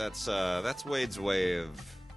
That's that's uh, that's Wade's way of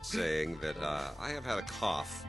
saying that uh, I have had a cough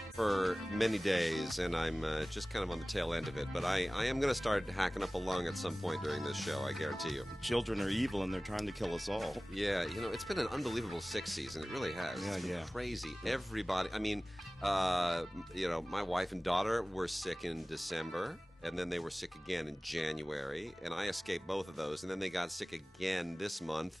for many days, and I'm uh, just kind of on the tail end of it. But I, I am going to start hacking up a lung at some point during this show. I guarantee you. Children are evil, and they're trying to kill us all. Yeah, you know, it's been an unbelievable six season. It really has. Yeah, yeah. Crazy. Everybody. I mean, uh, you know, my wife and daughter were sick in December, and then they were sick again in January, and I escaped both of those, and then they got sick again this month.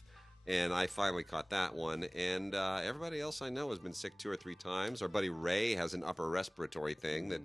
And I finally caught that one. And uh, everybody else I know has been sick two or three times. Our buddy Ray has an upper respiratory thing that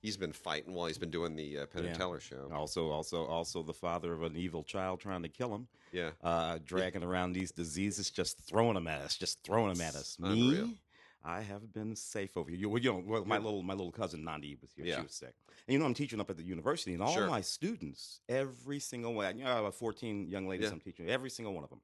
he's been fighting while he's been doing the uh, Penn and Mm. Yeah. Teller show. Also, also, also, the father of an evil child trying to kill him. Yeah. uh, dragging around these diseases, just throwing them at us, just throwing them at us. Unreal. Me, I have been safe over here. You, well, you know, well, my little my little cousin Nandi was here. Yeah. She was sick. And you know, I'm teaching up at the university, and all Sure. my students, every single one, you know, I have 14 young ladies Yeah. I'm teaching, every single one of them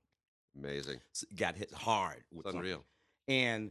Amazing. got hit hard. With It's something. unreal. And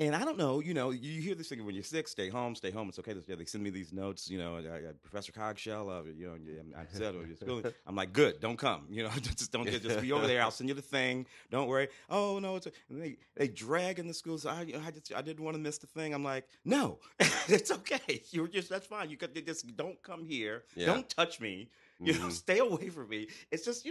and I don't know, you know, you hear this thing when you're sick, stay home, stay home. It's okay. They send me these notes, you know, I, I, Professor Cogshell, uh, you know, I said, oh, you're schooling. I'm like, good, don't come, you know, just don't get, just be over there. I'll send you the thing. Don't worry. Oh no, it's they they drag in the schools. I I just I didn't want to miss the thing. I'm like, no, it's okay. You're just that's fine. You could just don't come here. Yeah. Don't touch me. You know, Mhm. stay away from me. It's just you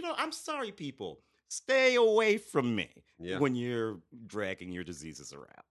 know, I'm sorry, people. Stay away from me Yeah. when you're dragging your diseases around.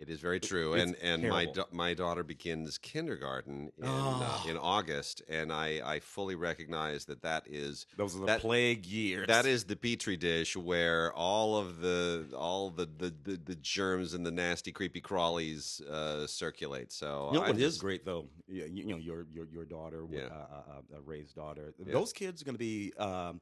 It is very true, and and my da- my daughter begins kindergarten in Oh. uh, in August, and I I fully recognize that that is Those are the That- plague years. that is the petri dish where all of the all the the, the, the germs and the nasty creepy crawlies uh, circulate. So You know I what is just- great though? You, you know your your your daughter, Yeah. uh, uh, uh, Ray's daughter. Yeah. Those kids are going to be um,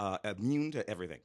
uh, immune to everything.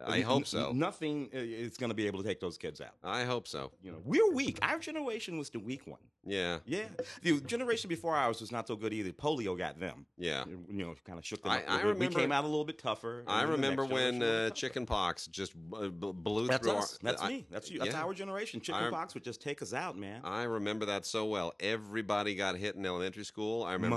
Uh, I N- hope so. Nothing uh, is going to be able to take those kids out. I hope so. You know, we're weak. Our generation was the weak one. Yeah, Yeah, the generation before ours was not so good either. Polio got them. yeah. You know, kind of shook them. I- up I remember- we came out a little bit tougher. Uh, I remember when uh, chicken pox just blew That's through. us. Our, That's I- me. That's you. That's yeah. our generation. I- Chickenpox would just take us out, man. I remember that so well. Everybody got hit in elementary school. I remember.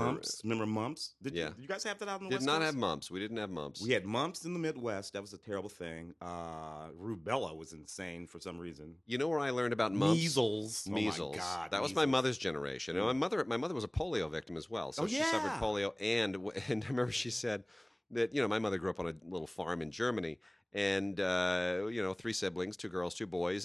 mumps. Remember mumps? Did Yeah. you, did you guys have that out in the Did West not Coast? have mumps. We didn't have mumps. We had mumps in the Midwest. That was a terrible thing. Uh, rubella was insane for some reason. You know where I learned about mumps? Measles. Oh Measles. God, that was my mother's generation. And my mother, my mother was a polio victim as well. So Oh, she suffered polio, and and I remember she said that you know my mother grew up on a little farm in Germany, and uh, you know three siblings, two girls, two boys,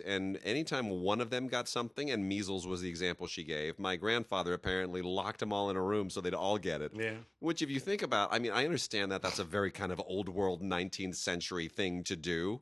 and anytime one of them got something, and measles was the example she gave. My grandfather apparently locked them all in a room so they'd all get it. Yeah. Which, if you think about, I mean, I understand that that's a very kind of old world 19th century thing to do.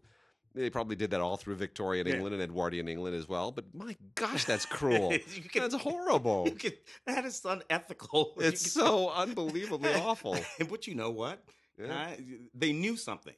They probably did that all through Victorian Yeah. England and Edwardian England as well. But my gosh, that's cruel. Can- that's horrible. Can, that is unethical. It's can- so unbelievably awful. but you know what? Yeah. I- they knew something.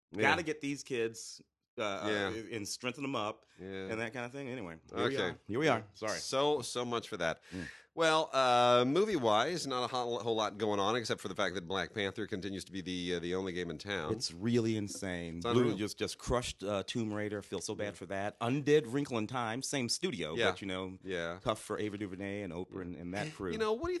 Yeah. Got to get these kids uh, Yeah. uh, and strengthen them up Yeah. and that kind of thing. Anyway, here we Okay. are. Here we are. Sorry. So so much for that. Mm. Well, uh, movie wise, not a whole, whole lot going on except for the fact that Black Panther continues to be the uh, the only game in town. It's really insane. It's Blue unreal. just just crushed uh, Tomb Raider. Feel so bad for that. Undead Wrinkle in Time, same studio, Yeah. but you know, yeah. tough for Ava DuVernay and Oprah and, and that crew. You know, what do you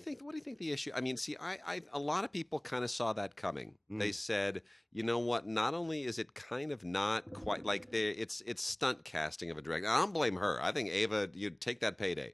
think? What do you think the issue? I mean, see, I, I a lot of people kind of saw that coming. Mm. They said, you know what? Not only is it kind of not quite like they, it's it's stunt casting of a director. I don't blame her. I think Ava, you take that payday,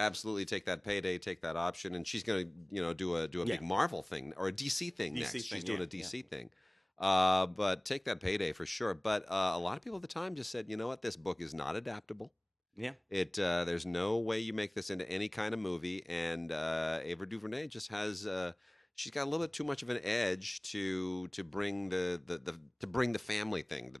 absolutely take that payday, take that option, and she's going to you know do a do a Yeah. big Marvel thing or a DC thing DC next. thing, she's doing yeah, a DC thing. Uh, but take that payday for sure. But uh, a lot of people at the time just said, you know what? This book is not adaptable. yeah, It uh, there's no way you make this into any kind of movie, and uh, Ava DuVernay just has uh, she's got a little bit too much of an edge to to bring the, the, the to bring the family thing to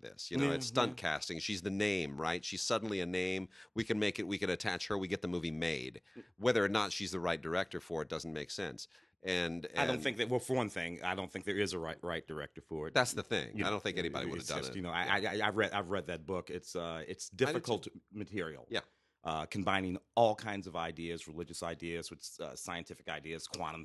this. You know, Yeah, it's stunt casting. She's the name, right? She's suddenly a name. We can make it. We can attach her. We get the movie made. Whether or not she's the right director for it doesn't make sense. And, I don't think that. Well, for one thing, I don't think there is a right right director for it. that's the thing. You I don't think anybody would have done just, it. You know, I, I I've read I've read that book. It's uh it's difficult material. Yeah. Uh, combining all kinds of ideas, religious ideas with uh, scientific ideas, quantum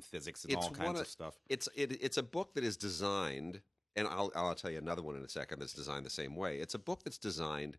physics, and It's all kinds of- of stuff. it's it, it's a book that is designed and I'll, I'll tell you another one in a second that's designed the same way. It's a book that's designed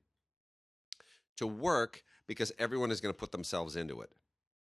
to work because everyone is going to put themselves into it.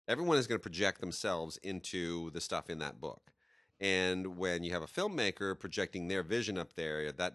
Everyone is going to project themselves into the stuff in that book. And when you have a filmmaker projecting their vision up there, that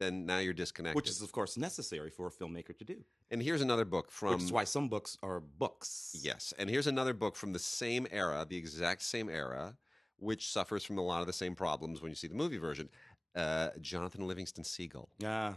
then now you're disconnected. which is of course necessary for a filmmaker to do. and here's another book from Which is why some books are books. Yes, and here's another book from the same era, the exact same era, which suffers from a lot of the same problems when you see the movie version. Uh, Jonathan Livingston Seagull. Yeah.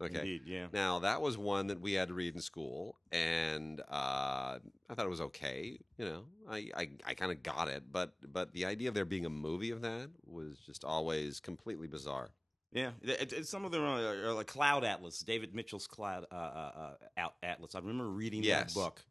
Okay. Indeed. Yeah. Now that was one that we had to read in school, and uh, I thought it was okay. You know, I I, I kind of got it, but but the idea of there being a movie of that was just always completely bizarre. Yeah, it, it, some of them are, are like Cloud Atlas, David Mitchell's Cloud uh, uh, uh, Atlas. I remember reading Yes. that book,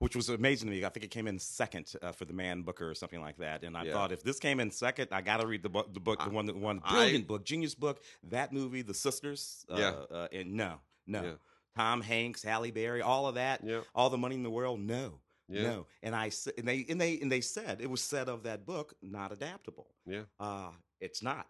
which was amazing to me. I think it came in second uh, for the Man Booker or something like that. And I Yeah. thought if this came in second, I got to read the book, the book, the I- one, the one I- brilliant book, genius book. That movie, The Sisters. Uh, Yeah. uh, and no, no, Yeah. Tom Hanks, Halle Berry, all of that, Yeah. all the money in the world. No. Yeah. No, and I and they and they and they said it was said of that book not adaptable. Yeah. Uh it's not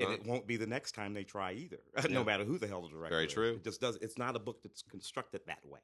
And it won't be the next time they try either. Yeah. no matter who the hell the director. Is. Very is. true. It just does. It's not a book that's constructed that way.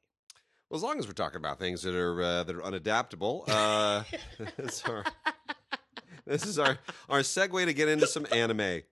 Well, as long as we're talking about things that are uh, that are unadaptable, uh, this, is our, this is our our segue to get into some anime.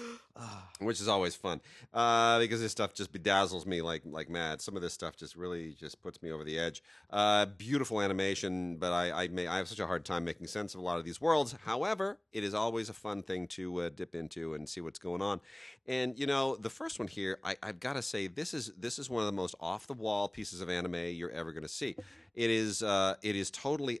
Which is always fun uh, because this stuff just bedazzles me like like mad. Some of this stuff just really just puts me over the edge. Uh, beautiful animation, but I I, may, I have such a hard time making sense of a lot of these worlds. However, it is always a fun thing to uh, dip into and see what's going on. And you know, the first one here, I, I've got to say, this is this is one of the most off the wall pieces of anime you're ever going to see. It is uh, it is totally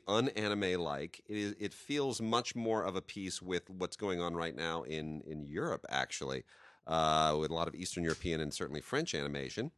unanime like. It is it feels much more of a piece with what's going on right now in in Europe actually, uh, with a lot of Eastern European and certainly French animation.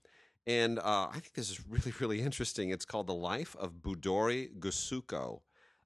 And uh, I think this is really really interesting. It's called The Life of Budori Gusuko.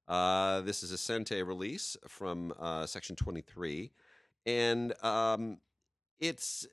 Uh, this is a Sentai release from uh, Section Twenty Three, and um, it's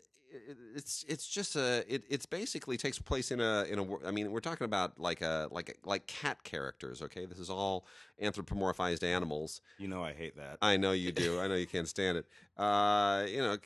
it's it's just a it it's basically takes place in a in a I mean we're talking about like a like a, like cat characters okay this is all anthropomorphized animals you know I hate that. I know you do I know you can't stand it uh you know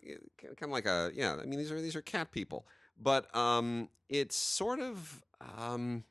kind of like a yeah I mean these are these are cat people but um it's sort of um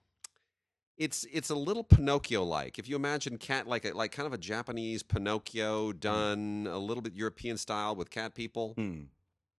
it's it's a little Pinocchio like. If you imagine cat like a, like kind of a Japanese Pinocchio done a little bit European style with cat people. Hmm.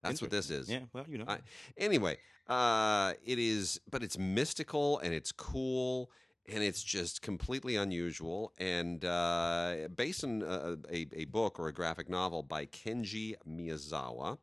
That's what this is. Yeah. Well, you know. I- Anyway, uh, it is, but it's mystical and it's cool and it's just completely unusual and uh, based on a, a, a book or a graphic novel by Kenji Miyazawa.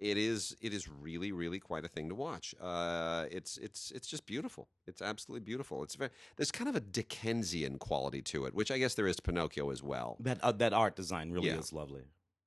It is it is really really quite a thing to watch. Uh, it's it's it's just beautiful. It's absolutely beautiful. It's very there's kind of a Dickensian quality to it, which I guess there is to Pinocchio as well. that uh, that art design really Yeah. is lovely.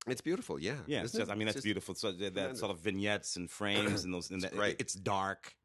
It's beautiful, yeah. Yeah, it's just. I mean that's beautiful. So that, that sort of vignettes and frames and those. And It's that, great. It's dark.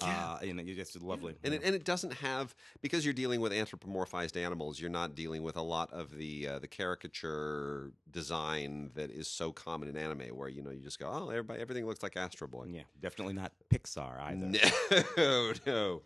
Yeah. Uh, you know, it's just lovely. And yeah. it, and it doesn't have because you're dealing with anthropomorphized animals. You're not dealing with a lot of the uh, the caricature design that is so common in anime, where you know you just go, oh, everybody, everything looks like Astro Boy. yeah, definitely not Pixar either. No, no.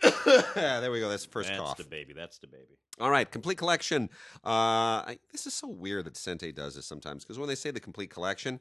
there we go. That's the first that's cough. the baby. That's the baby. All right, complete collection. Uh, I, this is so weird that Sentai does this sometimes because when they say the complete collection,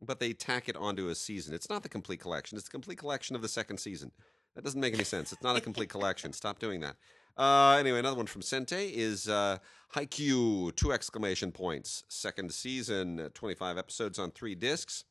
but they tack it onto a season, it's not the complete collection. It's the complete collection of the second season. That doesn't make any sense. It's not a complete collection. Stop doing that. Uh, anyway, another one from Sentai is uh, Haikyuu, two exclamation points. Second season, uh, 25 episodes on three discs.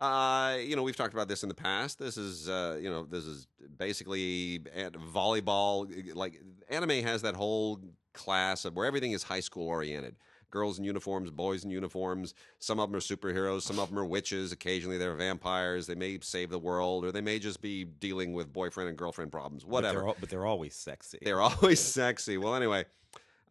Uh, you know, we've talked about this in the past. This is, uh, you know, this is basically at volleyball. Like anime has that whole class of where everything is high school oriented. Girls in uniforms, boys in uniforms. Some of them are superheroes. Some of them are witches. Occasionally they're vampires. They may save the world, or they may just be dealing with boyfriend and girlfriend problems. But Whatever. they're, al- but they're always sexy. They're always sexy. Well, anyway,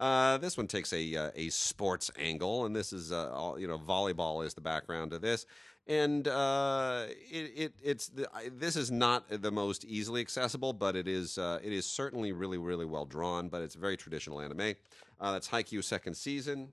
uh, this one takes a uh, a sports angle, and this is uh, all, you know volleyball is the background to this, and uh, it, it it's the, I, this is not the most easily accessible, but it is uh, it is certainly really really well drawn. But it's very traditional anime. Uh, that's Haikyuu second season.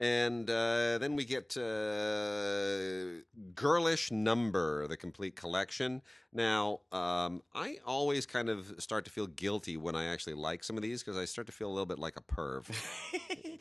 And uh, then we get uh, Girlish Number, the complete collection. Now, um, I always kind of start to feel guilty when I actually like some of these because I start to feel a little bit like a perv.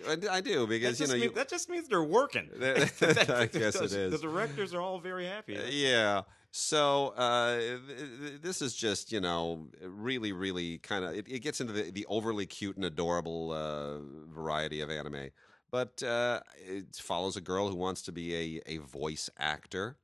I do because you know means, you, that just means they're working. I guess it The directors are all very happy. Uh, yeah, So uh, th- th- this is just you know really really kind of it, it gets into the, the overly cute and adorable uh, variety of anime, but uh, it follows a girl who wants to be a a voice actor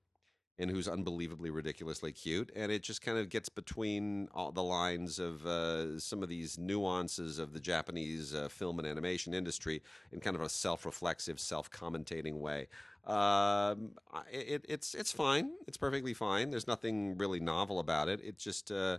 and who's unbelievably ridiculously cute and it just kind of gets between all the lines of uh, some of these nuances of the japanese uh, film and animation industry in kind of a self-reflexive self-commentating way. Um, it, it's it's fine. It's perfectly fine. There's nothing really novel about it. It's just uh,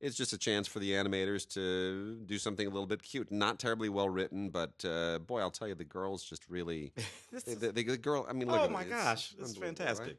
it's just a chance for the animators to do something a little bit cute not terribly well written but uh, boy i'll tell you the girls just really This the, is- the, girl i mean look oh it, my it's gosh, this is right? fantastic.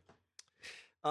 Uh,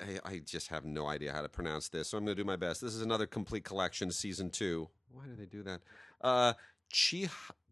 I, I just have no idea how to pronounce this, so I'm going to do my best. This is another complete collection, season two. Why do they do that? Uh, Chi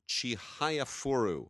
Chihayafuru,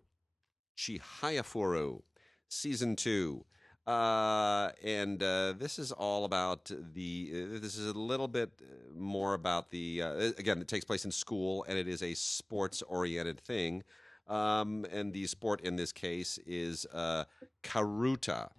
Chihayafuru, season two. Uh, and uh, this is all about the. Uh, this is a little bit more about the. Uh, again, it takes place in school, and it is a sports-oriented thing. Um, and the sport in this case is uh, karuta.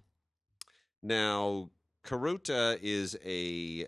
Now, Karuta is a.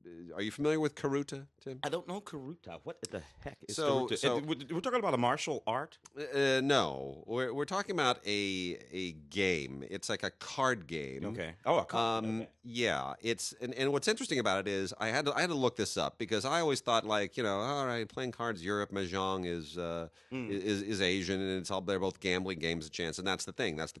um are you familiar with Karuta, Tim? I don't know Karuta. What the heck is So- Karuta? so- Uh, we're we're talking about a martial art. Uh, no, we're we're talking about a a game. It's like a card game. Okay. Oh, a card. Um, okay. yeah, it's and, and what's interesting about it is I had to I had to look this up because I always thought like you know all right playing cards Europe mahjong is uh, Mm. is is Asian and it's all they're both gambling games of chance and that's the thing that's the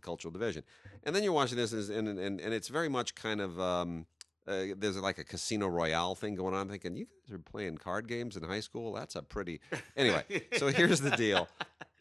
cultural division and then you're watching this and and and, and it's very much kind of um, uh, there's like a casino royale thing going on. I'm thinking you guys are playing card games in high school. That's a pretty anyway. so here's the deal.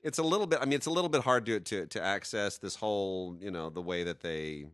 It's a little bit. I mean, it's a little bit hard to to to access this whole you know the way that they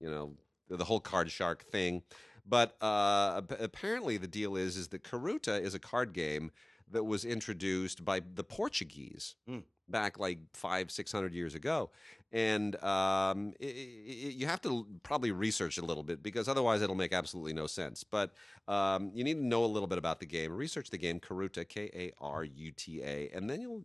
you know the, whole card shark thing. But uh, apparently, the deal is is that Karuta is a card game that was introduced by the Portuguese Mm. back like five six hundred years ago, and um, i i you have to probably research it a little bit because otherwise it'll make absolutely no sense. But um, you need to know a little bit about the game. Research the game Karuta, K A R U T A, and then you'll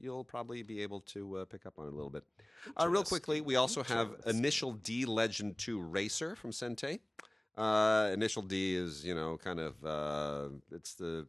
you'll probably be able to uh, pick up on it a little bit. Uh, real quickly, we also have Initial D Legend Two Racer from Sentai. Uh, Initial D is you know kind of uh, it's the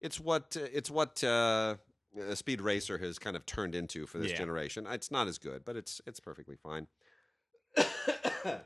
it's what it's what uh, uh, Speed Racer has kind of turned into for this Yeah. generation. It's not as good, but it's it's perfectly fine.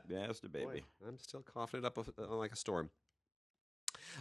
Yeah, that's the baby. Boy, I'm still coughing it up uh, like a storm.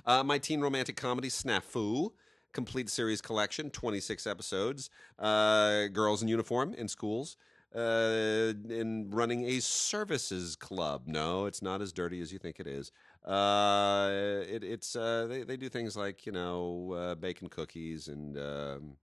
Uh, my teen romantic comedy Snafu, complete series collection, 26 episodes. Uh, girls in uniform in schools. Uh, in running a services club. No, it's not as dirty as you think it is. Uh, it, it's uh, they they do things like you know uh, baking cookies and um,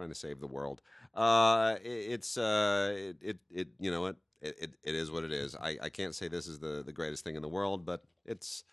trying to save the world. Uh, it, it's uh, it, it it you know it, it it is what it is. I, I can't say this is the the greatest thing in the world, but it's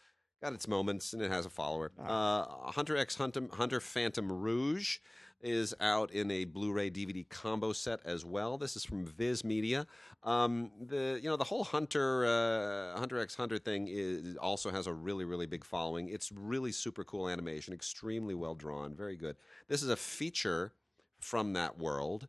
got its moments and it has a follower. Uh, Hunter X Hunter, Hunter Phantom Rouge is out in a Blu-ray DVD combo set as well. This is from Viz Media. Um, the you know the whole Hunter uh, Hunter X Hunter thing is also has a really really big following. It's really super cool animation, extremely well drawn, very good. This is a feature from that world.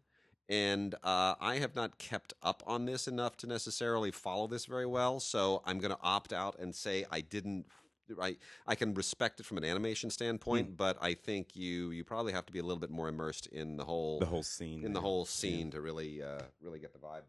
And uh, I have not kept up on this enough to necessarily follow this very well, so I'm going to opt out and say I didn't. I I can respect it from an animation standpoint, but I think you you probably have to be a little bit more immersed in the whole The whole scene. in the whole scene to really uh, really get the vibe.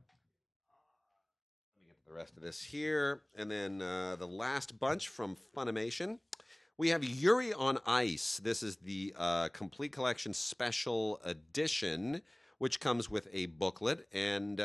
Let me get to the rest of this here, and then uh, the last bunch from Funimation. We have Yuri on Ice. This is the uh, complete collection special edition, which comes with a booklet. And uh,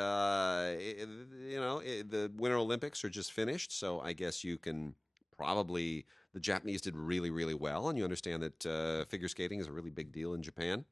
i- you know, i the Winter Olympics are just finished, so I guess you can probably the Japanese did really, really well, and you understand that uh, figure skating is a really big deal in Japan.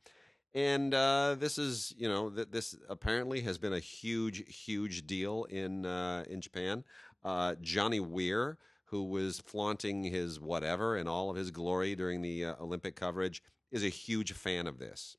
And uh, this is, you know, th- this apparently has been a huge, huge deal in uh, in Japan. Uh, Johnny Weir, who was flaunting his whatever and all of his glory during the uh, Olympic coverage, is a huge fan of this.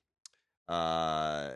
Uh,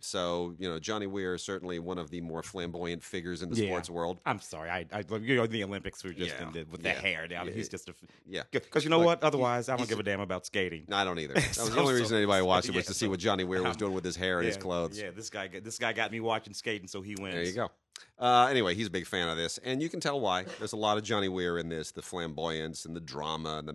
so you know, Johnny Weir is certainly one of the more flamboyant figures in the Yeah. sports world. I'm sorry. I, I you know the Olympics were just Yeah. in the, with Yeah. the hair. He's just a Yeah, because you know Look, what? Otherwise, I don't give a damn about skating. No, I don't either. That was So- the only so- reason anybody watched it was to see so- what Johnny Weir was um, doing with his hair and his clothes. Yeah, this guy got this guy got me watching skating, so he wins. There you go. Uh, anyway, he's a big fan of this, and you can tell why. There's a lot of Johnny Weir in this, the flamboyance and the drama and the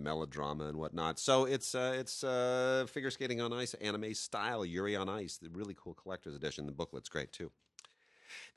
melodrama and whatnot. So it's uh, it's uh, figure skating on ice, anime style, Yuri on Ice, the really cool collector's edition. The booklet's great too.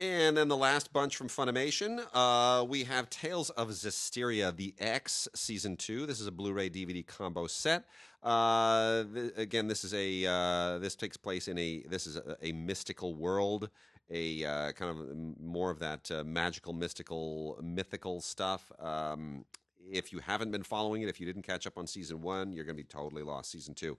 And then the last bunch from Funimation, uh, we have Tales of Zestiria, the X Season 2. This is a Blu ray DVD combo set. Uh, th- again, this is a uh, this takes place in a this is a, a mystical world, a uh, kind of more of that uh, magical, mystical, mythical stuff. Um, if you haven't been following it, if you didn't catch up on season one, you're going to be totally lost. Season two,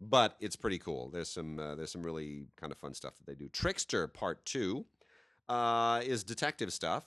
but it's pretty cool. There's some uh, there's some really kind of fun stuff that they do. Trickster Part Two uh, is detective stuff.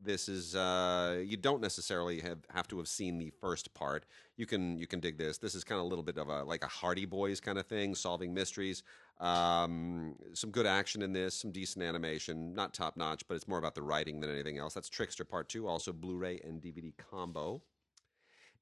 This is uh, you don't necessarily have, have to have seen the first part. You can you can dig this. This is kind of a little bit of a like a Hardy Boys kind of thing, solving mysteries. Um, some good action in this, some decent animation, not top notch, but it's more about the writing than anything else. That's Trickster Part Two, also Blu-ray and DVD combo.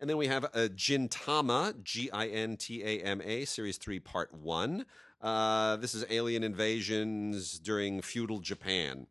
And then we have a Gintama, G I N T A M A, Series 3, Part 1. Uh, this is alien invasions during feudal Japan.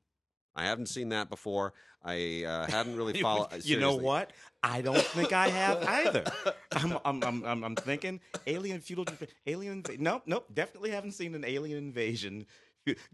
I haven't seen that before. I uh, hadn't really followed. you know what? I don't think I have either. I'm, I'm, I'm, I'm, I'm thinking alien feudal alien. Nope, nope. Definitely haven't seen an alien invasion.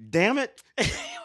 Damn it!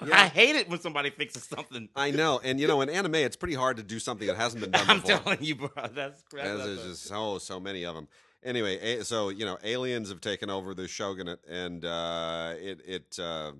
I hate it when somebody fixes something. I know, and you know, in anime, it's pretty hard to do something that hasn't been done I'm before. telling you, bro. That's crap. As there's just so so many of them. Anyway, a- so you know, aliens have taken over the shogunate, and uh, it it, uh,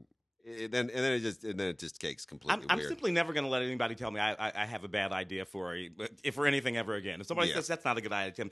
it then and then it just and then it just takes completely I'm, I'm simply never going to let anybody tell me I, I, I have a bad idea for a, if for anything ever again. If somebody Yeah. says that's not a good idea, me,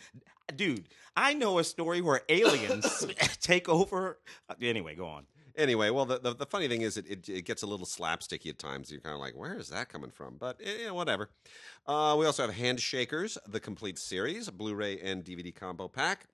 dude, I know a story where aliens take over. uh, Anyway, go on. Anyway, well, the, the, the funny thing is, it, it, it gets a little slapsticky at times. You're kind of like, where is that coming from? But eh, whatever. Uh, we also have Handshakers, the complete series, Blu-ray and DVD combo pack.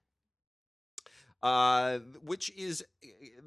Uh, which is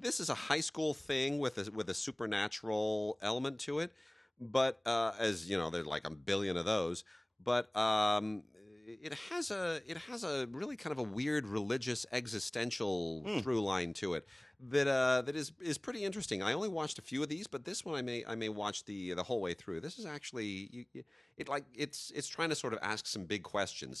this is a high school thing with a with a supernatural element to it, but uh, as you know, there's like a billion of those. But um, it has a it has a really kind of a weird religious existential Hmm. through line to it that uh, that is is pretty interesting. I only watched a few of these, but this one I may I may watch the the whole way through. This is actually you, it like it's it's trying to sort of ask some big questions,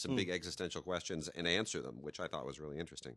some Hmm. big existential questions, and answer them, which I thought was really interesting.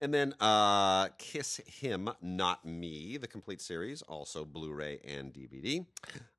And then uh, Kiss Him, Not Me, the complete series, also Blu ray and DVD.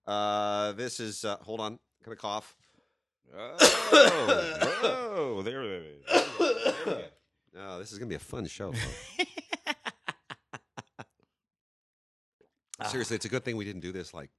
Uh, this is, uh, hold on, gonna cough. Oh, oh, there it is. Oh, this is gonna be a fun show. folks. Seriously, it's a good thing we didn't do this like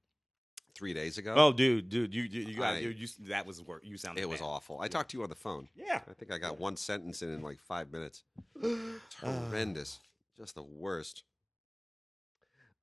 three days ago. Oh, dude, dude, you you, you got I- you, you, that was work. You sounded. it was bad. awful. I talked to you on the phone. Yeah. I think I got one sentence in in like five minutes. It's horrendous. Just the worst.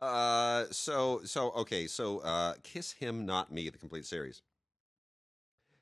Uh, so so okay, so uh, kiss him, not me, the complete series.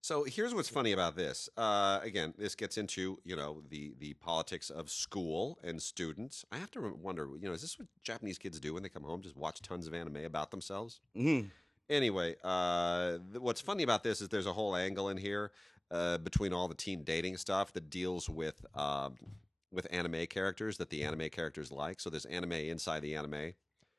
So here's what's funny about this. Uh, again, this gets into you know the the politics of school and students. I have to wonder, you know, is this what Japanese kids do when they come home? Just watch tons of anime about themselves? Mhm. Anyway, uh, th- what's funny about this is there's a whole angle in here uh, between all the teen dating stuff that deals with um, with anime characters that the anime characters like. So there's anime inside the anime,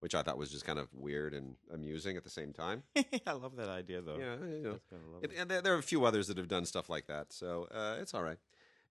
which I thought was just kind of weird and amusing at the same time. I love that idea though. Yeah, you know. That's kinda lovely. And, and there, there are a few others that have done stuff like that, so uh, it's all right.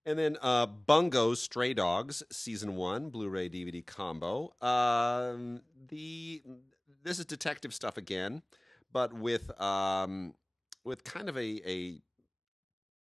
And then uh, Bungo Stray Dogs season one Blu-ray DVD combo. Um, the this is detective stuff again, but with um, with kind of a, a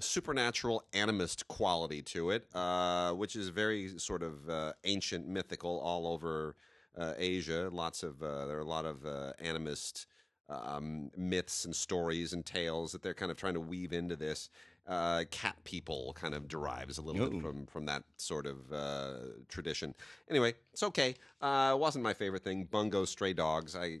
supernatural animist quality to it, uh, which is very sort of uh, ancient, mythical, all over uh, Asia. Lots of uh, there are a lot of uh, animist um, myths and stories and tales that they're kind of trying to weave into this. Uh, cat people kind of derives a little Ooh. bit from from that sort of uh, tradition. Anyway, it's okay. Uh, it wasn't my favorite thing. Bungo Stray Dogs. I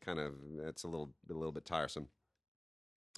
kind of it's a little a little bit tiresome.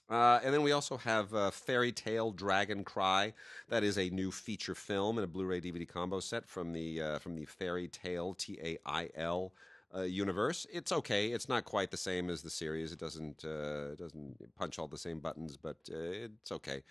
Uh, and then we also have uh, Fairy Tail Dragon Cry. That is a new feature film in a Blu-ray DVD combo set from the uh, from the Fairy Tail T A I L uh, universe. It's okay. It's not quite the same as the series. It doesn't uh, it doesn't punch all the same buttons, but uh, it's okay.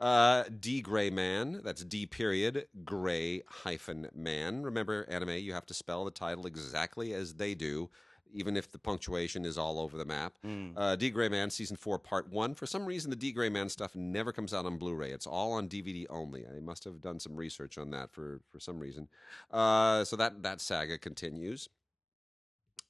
Uh, D Gray Man. That's D period Gray hyphen Man. Remember, anime. You have to spell the title exactly as they do. even if the punctuation is all over the map. Mm. Uh, D. Gray Man season four, part one. For some reason, the D. Gray Man stuff never comes out on Blu-ray. It's all on DVD only. I must have done some research on that for for some reason. Uh, so that that saga continues.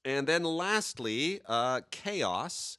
And then lastly, uh, Chaos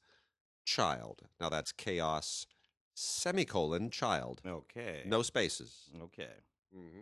Child. Now that's Chaos semicolon Child. Okay. No spaces. Okay. Mm-hmm.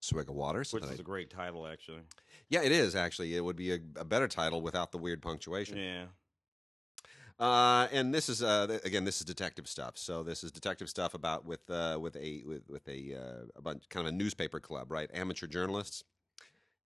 Swig of water. so Which that is I- a great title, actually. yeah, it is actually. It would be a, a better title without the weird punctuation. Yeah. Uh, and this is uh, th- again, this is detective stuff. So this is detective stuff about with uh, with a with, with a uh, a bunch kind of a newspaper club, right? Amateur journalists,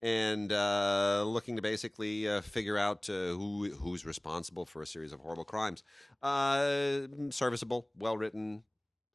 and uh, looking to basically uh, figure out uh, who who's responsible for a series of horrible crimes. Uh, serviceable, well written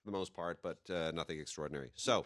for the most part, but uh, nothing extraordinary. So.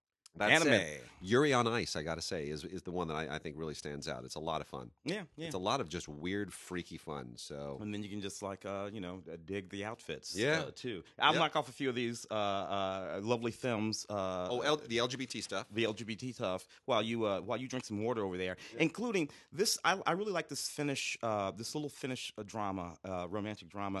That's Anime. it. Yuri on Ice, I got to say, is is the one that I, I think really stands out. It's a lot of fun. Yeah, yeah. It's a lot of just weird, freaky fun. So and then you can just like uh, you know uh, dig the outfits. Yeah. uh, too. I'll Yep. knock off a few of these uh, uh, lovely films. Uh, oh, L- the LGBT stuff. the LGBT stuff while you uh, while you drink some water over there, including this. I, I really like this Finnish, uh, this little Finnish uh, drama, uh, romantic drama.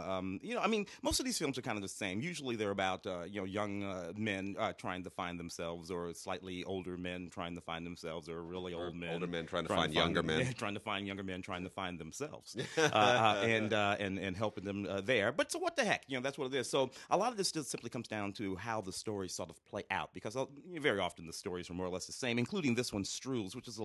Um, you know, I mean, most of these films are kind of the same. Usually, they're about uh, you know young uh, men uh, trying to find themselves, or slightly older men trying to find themselves, or really Or old men, older men trying to find younger men. trying to find younger men, trying to find themselves, uh, uh, and uh, and and helping them uh, there. But so what the heck, you know, that's what it is. So a lot of this just simply comes down to how the stories sort of play out, because uh, very often the stories are more or less the same, including this one, Strules, which is a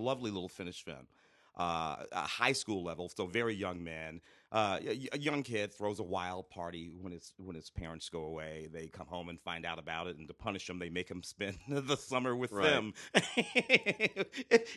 lovely little Finnish film. Uh, a high school level, so very young man. Uh, a, a young kid throws a wild party when his when his parents go away. They come home and find out about it, and to punish him, they make him spend the summer with Right. them.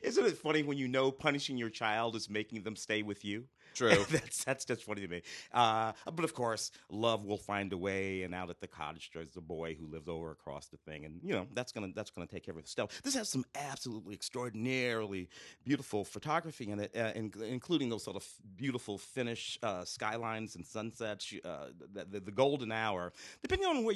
Isn't it funny when you know punishing your child is making them stay with you? True. that's that's just funny to me. Uh, but of course, love will find a way. And out at the cottage, there's a boy who lives over across the thing, and you know that's gonna that's gonna take care of the stuff. This has some absolutely extraordinarily beautiful photography in it, uh, in, including those sort of beautiful Finnish uh, skylines and sunsets. Uh, the, the, the golden hour, depending on where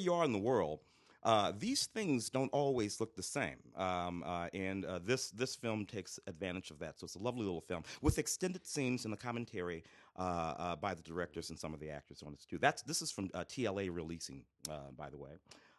you are in the world. Uh, these things don't always look the same, um, uh, and uh, this this film takes advantage of that. So it's a lovely little film with extended scenes and the commentary uh, uh, by the directors and some of the actors on it too. That's this is from uh, TLA releasing, uh, by the way.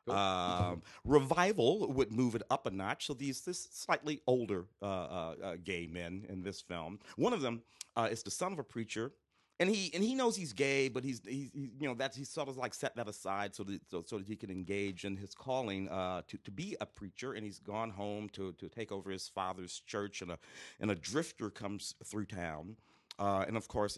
Um, Revival would move it up a notch. So these this slightly older uh, uh, uh, gay men in this film. One of them uh, is the son of a preacher and he and he knows he's gay, but he's, he's, he's you know that's he sort of like set that aside so that so, so that he can engage in his calling uh, to to be a preacher, and he's gone home to to take over his father's church, and a and a drifter comes through town. Uh, and of course,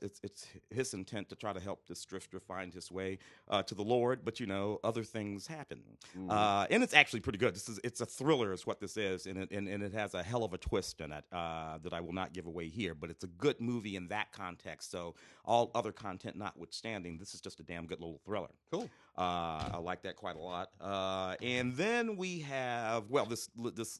it's it's his intent to try to help this drifter find his way uh, to the Lord. But you know, other things happen, uh, and it's actually pretty good. This is it's a thriller, is what this is, and it and, and it has a hell of a twist in it uh, that I will not give away here. But it's a good movie in that context. So all other content notwithstanding, this is just a damn good little thriller. Cool. Uh, I like that quite a lot. Uh, and then we have well this this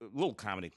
little comedy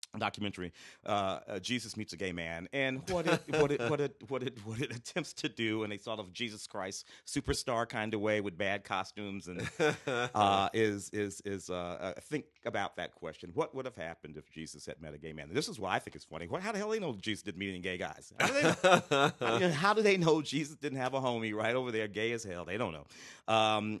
documentary uh, uh, Jesus meets a gay man and what it what it what it what it what it attempts to do in a sort of Jesus Christ superstar kind of way with bad costumes and uh, is is is uh, uh, think about that question what would have happened if Jesus had met a gay man this is what I think is funny what how the hell they know Jesus didn't meet any gay guys how do they I mean, how do they know Jesus didn't have a homie right over there, gay as hell? They don't know. Um,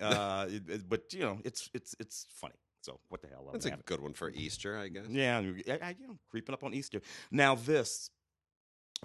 uh, it- it- but you know, it's it's it's funny. So what the hell? That's a good one for Easter, I guess. yeah, I, I, you know, creeping up on Easter. Now this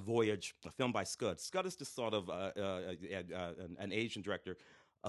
voyage, a film by Scud. Scud is just sort of uh, uh, uh, uh, an, an Asian director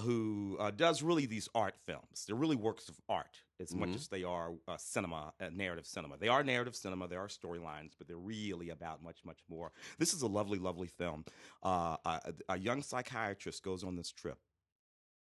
who uh, does really these art films. They're really works of art as much Mhm. as they are uh, cinema, uh, narrative cinema. They are narrative cinema. There are storylines, but they're really about much, much more. This is a lovely, lovely film. Uh, a, a young psychiatrist goes on this trip.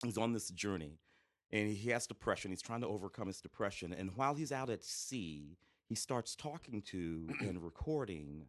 He's on this journey, and he has depression. He's trying to overcome his depression. And while he's out at sea, he starts talking to and recording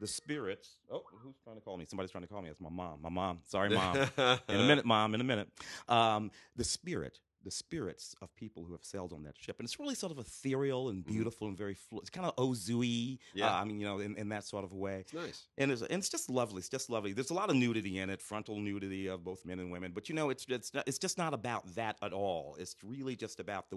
the spirits. Oh, who's trying to call me? Somebody's trying to call me. It's my mom. My mom. Sorry, mom. in a minute, mom. In a minute. Um, the spirit the spirits of people who have sailed on that ship, and it's really sort of ethereal and Mhm. beautiful and very. Flu- it's kind of Ozui. Yeah. Uh, I mean, you know, in, in that sort of way. It's nice. And it's, and it's just lovely. It's just lovely. There's a lot of nudity in it, frontal nudity of both men and women. But you know, it's it's not, it's just not about that at all. It's really just about the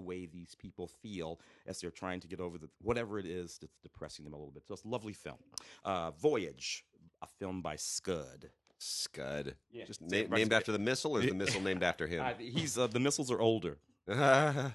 way these people feel as they're trying to get over the whatever it is that's depressing them a little bit. So it's a lovely film. Uh, Voyage, a film by Scud. Scud. Yeah. Just na- named after the missile, or is the missile named after him? Uh, he's uh, the missiles are older.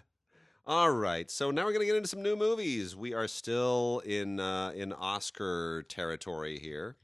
All right, so now we're going to get into some new movies. We are still in uh, in Oscar territory here,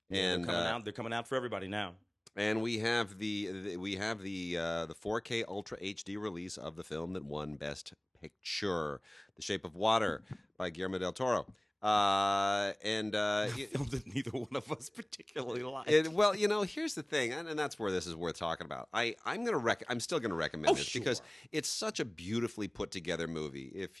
Yeah, and they're coming uh, out. They're coming out for everybody now. and we have the, the we have the uh, the 4K Ultra HD release of the film that won Best Picture, The Shape of Water by Guillermo del Toro. Uh, and uh, A film that neither one of us particularly like. It, well, you know, here's the thing, and, and that's where this is worth talking about. I I'm gonna rec- I'm still gonna recommend Oh, this because it's such a beautifully put together movie. If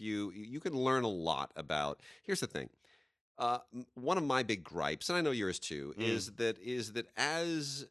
you you can learn a lot about. Here's the thing. Uh, one of my big gripes, and I know yours too, Mm. is that is that as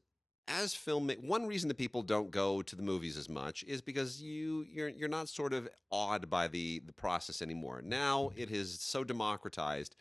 as film one reason that people don't go to the movies as much is because you you're you're not sort of awed by the the process anymore. Now it is so democratized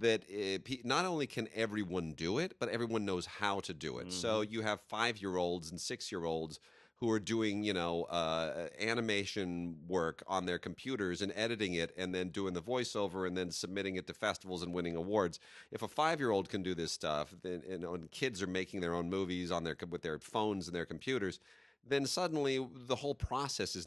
that it, not only can everyone do it, but everyone knows how to do it. So mm-hmm. you have five year olds and six year olds who are doing, you know, uh, animation work on their computers and editing it and then doing the voiceover and then submitting it to festivals and winning awards. If a five year old can do this stuff, then know, and kids are making their own movies on their with their phones and their computers, then suddenly the whole process is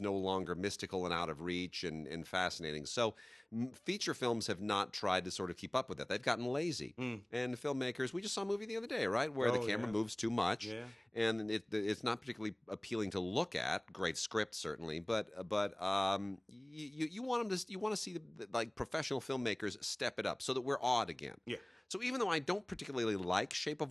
no longer mystical and out of reach and, and fascinating. So m- feature films have not tried to sort of keep up with that. They've gotten lazy. Mm. And filmmakers, we just saw a movie the other day, right, where the Oh, camera yeah. moves too much Yeah. and it, it's not particularly appealing to look at. Great script, certainly, but but um, you you want them to you want to see the, the- like professional filmmakers step it up so that we're awed again. Yeah. So even though I don't particularly like Shape of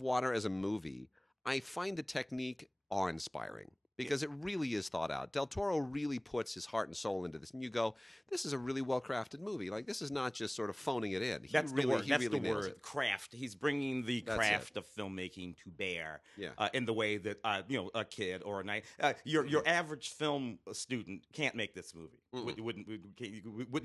Water as a movie, I find the technique awe-inspiring because it really is thought out. Del Toro really puts his heart and soul into this, and you go, "This is a really well-crafted movie. Like this is not just sort of phoning it in. He That's really, the word. That's really the word. it. Craft. He's bringing the That's it. craft of filmmaking to bear. Yeah. Uh, in the way that uh, you know a kid or a night uh, your your average film student can't make this movie. Mm-mm. Would, wouldn't would, would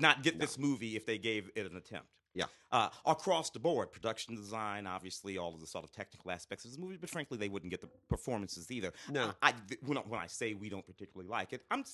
not get this movie if they gave it an attempt. Yeah. Uh, across the board, production design, obviously, all of the sort of technical aspects of this movie, but frankly, they wouldn't get the performances either. No. I, I- when, I, when I say we don't particularly like it, I'm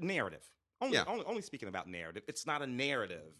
narrative. Only, Yeah. only, only speaking about narrative. It's not a narrative.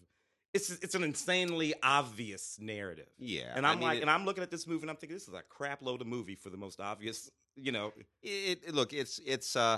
It's it's an insanely obvious narrative. Yeah, And I I'm mean, like, it- and I'm looking at this movie, and I'm thinking, this is a crap load of movie for the most obvious, you know. it, it- look it's it's uh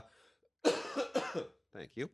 thank you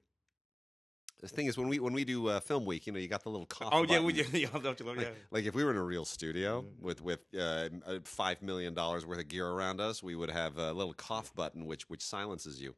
the thing is when we when we do uh, film week you know you got the little cough Oh yeah, we button. yeah, don't you love like, yeah. like if we were in a real studio Mhm. with with uh, uh, five million dollars worth of gear around us we would have a little cough button which which silences you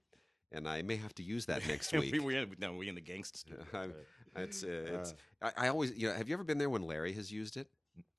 and i may have to use that next week we were in, no, we in the gangster studio. It's uh, it's Uh, I, I always you know have you ever been there when larry has used it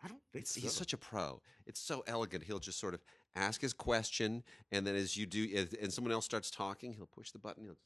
I don't think it's, so. he's such a pro. It's so elegant. He'll just sort of ask his question, and then as you do, as, and someone else starts talking, he'll push the button. He'll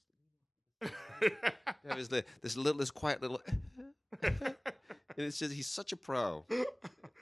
have his li- this little, this quiet little, and it's just he's such a pro.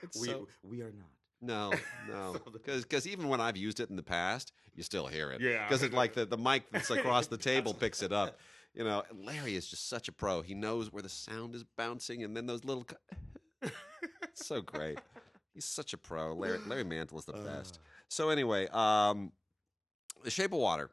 It's we so- we are not. No, no, the- because even when I've used it in the past, you still hear it. Yeah. because it's like the the mic that's across the table picks it up. You know, Larry is just such a pro. He knows where the sound is bouncing, and then those little. It's so great. He's such a pro. Larry, Larry Mantle is the best. So anyway, um, The Shape of Water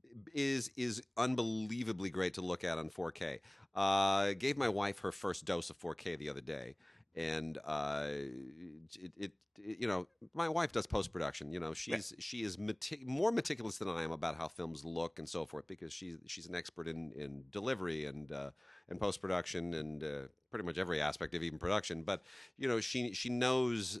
is is unbelievably great to look at on 4K. Uh, gave my wife her first dose of 4K the other day, and uh, it, it, it you know my wife does post production. You know she's she is meti- more meticulous than I am about how films look and so forth because she's she's an expert in in delivery and uh, and post production and uh, pretty much every aspect of even production. But you know she she knows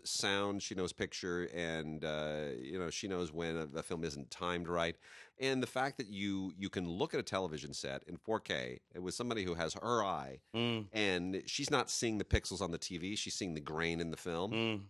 sound, she knows picture, and uh, you know she knows when a, a film isn't timed right. And the fact that you you can look at a television set in 4K with somebody who has her eye, Mm, and she's not seeing the pixels on the TV, she's seeing the grain in the film. mm,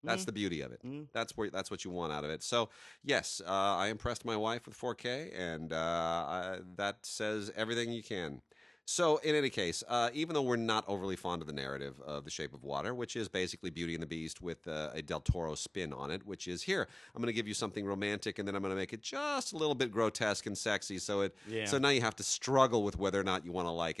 That's mm, the beauty of it. mm. That's where that's what you want out of it. So yes, uh, I impressed my wife with 4K, and uh, I, that says everything you can. So, in any case, uh, even though we're not overly fond of the narrative of The Shape of Water, which is basically Beauty and the Beast with uh, a Del Toro spin on it, which is here, I'm going to give you something romantic and then I'm going to make it just a little bit grotesque and sexy. So it, Yeah. so now you have to struggle with whether or not you want to like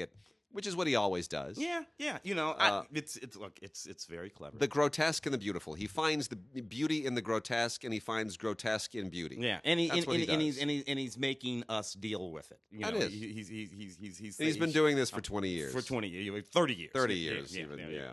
it, which is what he always does. Yeah, yeah. You know, Uh, I, it's it's look, it's it's very clever. The grotesque and the beautiful. He finds the beauty in the grotesque, and he finds grotesque in beauty. yeah, and he, That's and, what he and, and he's and, he, and he's making us deal with it. You That know, is. He, he's he's he's he's, he's, he's been doing this for 20 years. for twenty years, thirty years, 30 years yeah, even, yeah, yeah.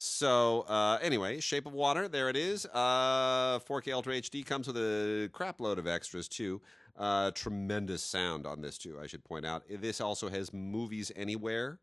So uh, anyway, Shape of Water, there it is. Uh, 4K Ultra HD comes with a crap load of extras too. Uh, tremendous sound on this too. I should point out. This also has Movies Anywhere,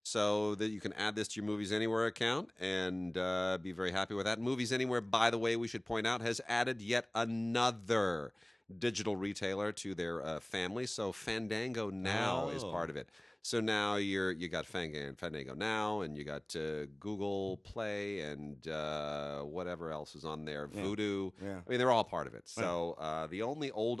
so that you can add this to your Movies Anywhere account and uh, be very happy with that. Movies Anywhere, by the way, we should point out, has added yet another digital retailer to their uh, family. So Fandango Now is Oh. part of it. So now you're you got Fandango, Fandango Now, and you got uh, Google Play, and uh, whatever else is on there, Yeah. Vudu. Yeah. I mean, they're all part of it. So uh, the only old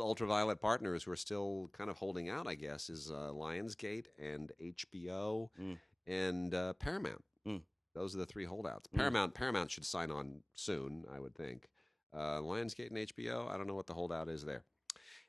ultraviolet partners who are still kind of holding out, I guess, is uh, Lionsgate and HBO Mm. and uh, Paramount. Mm. Those are the three holdouts. Mm. Paramount Paramount should sign on soon, I would think. Uh, Lionsgate and HBO, I don't know what the holdout is there.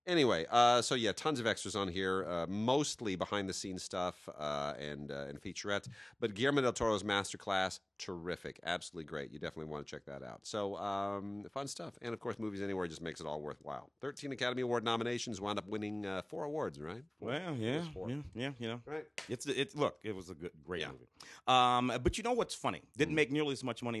Anyway, uh, so yeah, tons of extras on here, uh, mostly behind the scenes stuff uh, and uh, and featurettes. But Guillermo del Toro's masterclass, terrific, absolutely great. You definitely want to check that out. So um, fun stuff, and of course, Movies Anywhere just makes it all worthwhile. Thirteen Academy Award nominations, wound up winning uh, four awards, right? Well, yeah, yeah, yeah, you know. Right. It's it's look, it was a good, great Yeah. movie. Um, but you know what's funny? Didn't Mm. make nearly as much money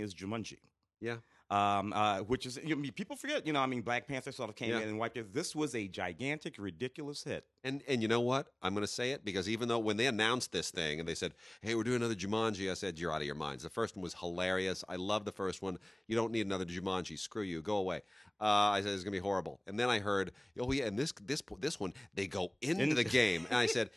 as Jumanji. Yeah. Um, uh, which is you know, people forget. You know, I mean, Black Panther sort of came Yeah. in and wiped it. This was a gigantic, ridiculous hit. And and you know what? I'm going to say it because even though when they announced this thing and they said, "Hey, we're doing another Jumanji," I said, "You're out of your minds." The first one was hilarious. I love the first one. You don't need another Jumanji. Screw you. Go away. Uh, I said it's going to be horrible. And then I heard, "Oh yeah," and this this this one they go into In- the game, and I said,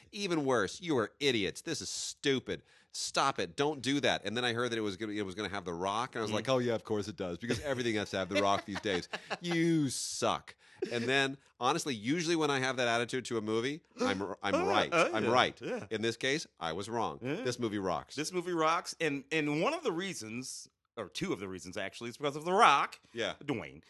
"Even worse. You are idiots. This is stupid." Stop it! Don't do that. And then I heard that it was gonna, it was going to have the Rock, and I was like, "Oh yeah, of course it does," because everything has to have the Rock these days. You suck. And then, honestly, usually when I have that attitude to a movie, I'm I'm Uh, right. uh, I'm right. yeah. In this case, I was wrong. Yeah. This movie rocks. This movie rocks, and and one of the reasons, or two of the reasons actually, is because of The Rock, yeah. Dwayne,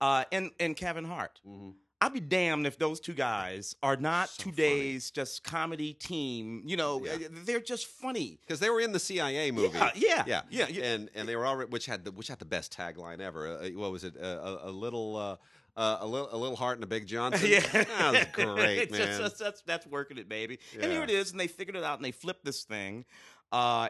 uh, and and Kevin Hart. hmm I'd be damned if those two guys are not So today's just comedy team. You know, Yeah. uh, they're just funny. Because they were in the CIA movie. Yeah, yeah, yeah, yeah, yeah. and and they were already which had the which had the best tagline ever. Uh, what was it? Uh, a, a little. Uh, uh, a little, a little heart and a big Johnson. yeah, that was great, It's just- man. that's, that's that's working it, baby. And here it is, and they figured it out, and they flipped this thing. Uh,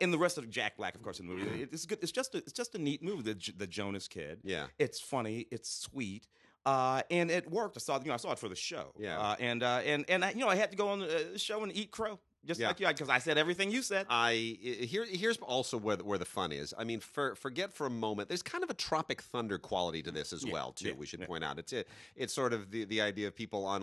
and the rest of Jack Black, of course, in the movie, it's good. It's just a, it's just a neat movie. The the Jonas Kid. yeah, It's funny. It's sweet. Uh, and it worked. I saw, you know, I saw it for the show. Yeah. Uh, and uh, and and I, you know, I had to go on the uh, show and eat crow, just Yeah. like you, because I said everything you said. I i- here here's also where the, where the fun is. I mean, for, forget for a moment. There's kind of a Tropic Thunder quality to this as Yeah, well, too. yeah, we should point out it's it's sort of the, the idea of people on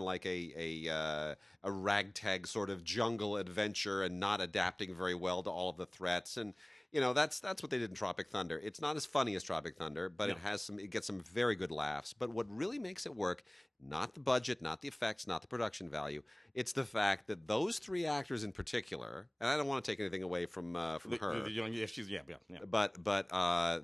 like a a uh, a ragtag sort of jungle adventure and not adapting very well to all of the threats and. You know that's that's what they did in Tropic Thunder. It's not as funny as Tropic Thunder, but it has some. It gets some very good laughs. But what really makes it work, not the budget, not the effects, not the production value. It's the fact that those three actors in particular, and I don't want to take anything away from uh, from The- her, the- the- yeah, she's yeah, yeah, yeah. but but uh,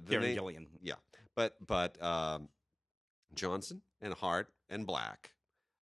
the name- Gillan. yeah, but but um, Johnson and Hart and Black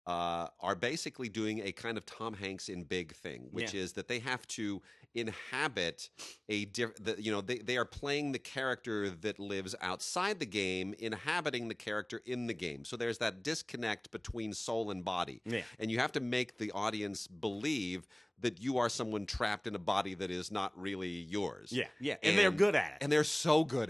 uh, are basically doing a kind of Tom Hanks in Big thing, which is that they have to inhabit a diff- the, you know they, they are playing the character that lives outside the game inhabiting the character in the game so there's that disconnect between soul and body Yeah. and you have to make the audience believe that you are someone trapped in a body that is not really yours Yeah, yeah, and, they're good at it. and they're so good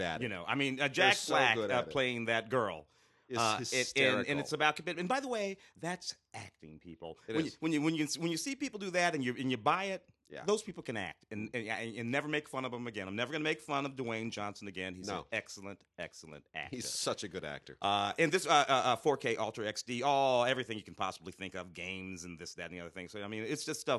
at it you know, I mean, uh, Jack so Black good uh, playing that girl. It's uh, and, hysterical. and it's about commitment. And by the way, that's acting, people. It when, is. You, when you when you when you see people do that and you and you buy it, Yeah. those people can act, and, and and never make fun of them again. I'm never going to make fun of Dwayne Johnson again. He's an excellent, excellent actor. He's such a good actor. Uh, and this uh, uh, uh, 4K Ultra XD, all everything you can possibly think of, games and this, that, and the other thing. So I mean, it's just a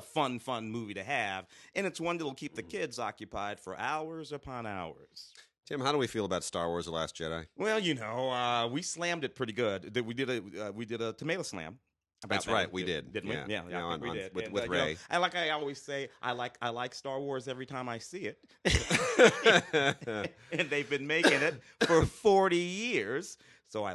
fun, fun movie to have, and it's one that'll keep the kids occupied for hours upon hours. Tim, how do we feel about Star Wars: The Last Jedi? Well, you know, uh, we slammed it pretty good. We did a uh, we did a tomato slam. about That's that, right, we did- did. Didn't Yeah. we? Yeah, Yeah, I think on- we on- did. with- And, with uh, you know, Ray. and like I always say, I like I like Star Wars every time I see it. and they've been making it for 40 years. So I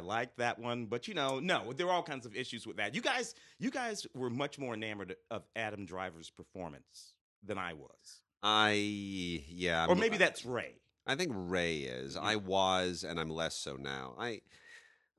like that one, but you know, no, there are all kinds of issues with that. You guys, you guys were much more enamored of Adam Driver's performance than I was, I yeah, or maybe that's Ray. I think Ray is. I was, and I'm less so now. I.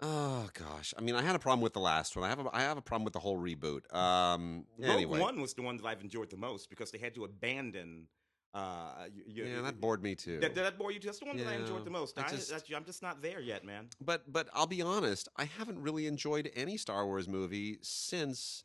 Oh gosh, I mean, I had a problem with the last one. I have a, I have a problem with the whole reboot. Um, Rogue One was the one that I've enjoyed the most because they had to abandon. Uh, y- y- yeah, that bored me too. That, that bore you too. That's the one that I enjoyed the most. I I, just- that's- I'm just not there yet, man. But but I'll be honest, I haven't really enjoyed any Star Wars movie since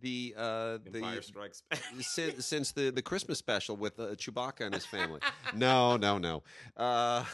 the uh Empire the Strikes since, since the the Christmas special with uh, Chewbacca and his family. no, no, no. Uh,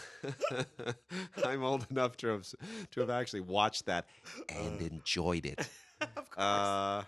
I'm old enough to have to have actually watched that and enjoyed it. of course.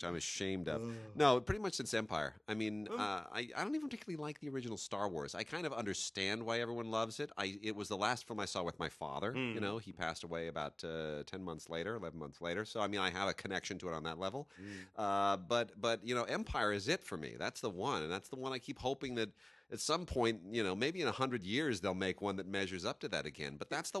Which I'm ashamed of. No, pretty much since Empire. I mean, uh, I, I don't even particularly like the original Star Wars. I kind of understand why everyone loves it. I it was the last film I saw with my father. You Mm. know, he passed away about uh, ten months later, eleven months later. So I mean, I have a connection to it on that level. Mm. Uh, but but you know, Empire is it for me. That's the one, and that's the one I keep hoping that at some point, you know, maybe in a hundred years they'll make one that measures up to that again. But that's the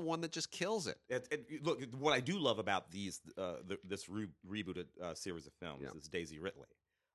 one that just kills it. It, it, look, what I do love about these uh, the, this re- rebooted uh, series of films Yeah. is Daisy Ridley.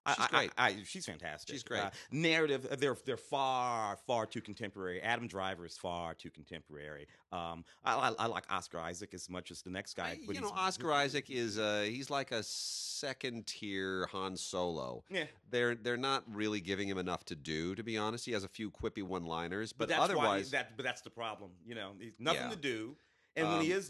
She's I, I- great. I, I, she's fantastic. She's great. Uh, narrative, uh, they're they're far far too contemporary. Adam Driver is far too contemporary. Um, I, I, I like Oscar Isaac as much as the next guy. You know, Oscar Isaac is uh, he's like a second tier Han Solo. Yeah, They're they're not really giving him enough to do, to be honest. He has a few quippy one liners, but, but, that's why otherwise, that but that's the problem. You know, he's nothing Yeah. to do. And when he Um, is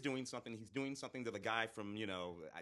doing something, he's doing something that the guy from you know I-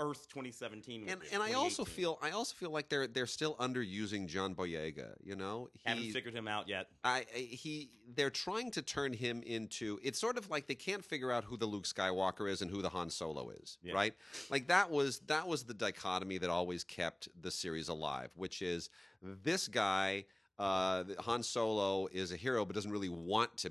Earth 2017. and and I also feel I also feel like they're they're still underusing John Boyega. You know, haven't figured him out yet. I, I he they're trying to turn him into it's sort of like they can't figure out who the Luke Skywalker is and who the Han Solo is, Yeah. right? Like that was that was the dichotomy that always kept the series alive, which is this guy uh, Han Solo is a hero but doesn't really want to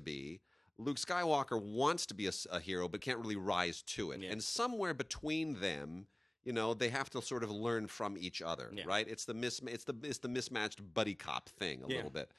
be. Luke Skywalker wants to be a hero but can't really rise to it, Yeah. and somewhere between them. You know, they have to sort of learn from each other, Yeah. right? It's the mis- it's the it's the mismatched buddy cop thing a Yeah. little bit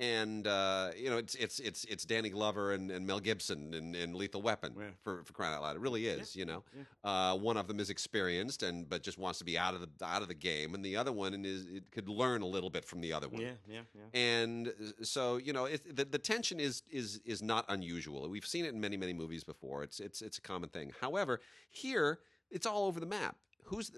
and uh, you know it's it's it's it's Danny Glover and, and Mel Gibson and, and Lethal Weapon Yeah. for, for crying out loud. It really is, you know. yeah. Uh, one of them is experienced and but just wants to be out of the out of the game, and the other one is it could learn a little bit from the other one. Yeah, yeah, yeah. And uh, so you know, it, the the tension is is is not unusual. We've seen it in many many movies before. It's it's it's a common thing. However, here it's all over the map. Who's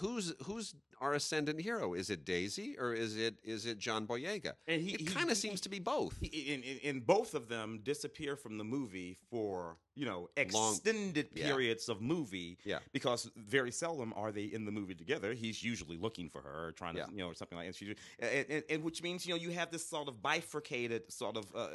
who's who's our ascendant hero? Is it Daisy or is it is it John Boyega? And he, It kind of seems to be both. he- in, in, in both of them disappear from the movie for you know Long- extended Yeah. periods of movie Yeah. because very seldom are they in the movie together he's usually looking for her or trying to Yeah. you know or something like that and, and, and which means you know you have this sort of bifurcated sort of uh, uh,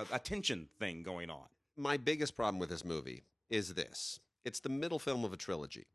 uh, attention thing going on my biggest problem with this movie is this it's the middle film of a trilogy.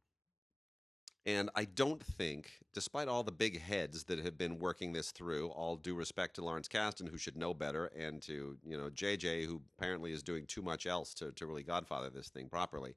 And I don't think, despite all the big heads that have been working this through, all due respect to Lawrence Kasdan, who should know better, and to you know JJ, who apparently is doing too much else to, to really godfather this thing properly.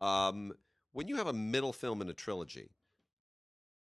Um, when you have a middle film in a trilogy,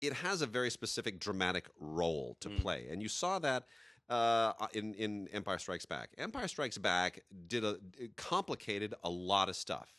it has a very specific dramatic role to Mm. play, and you saw that uh, in in Empire Strikes Back. Empire Strikes Back did a complicated a lot of stuff.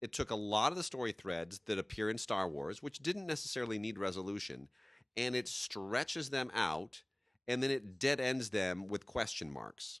It took a lot of the story threads that appear in Star Wars, which didn't necessarily need resolution, and it stretches them out, and then it dead ends them with question marks.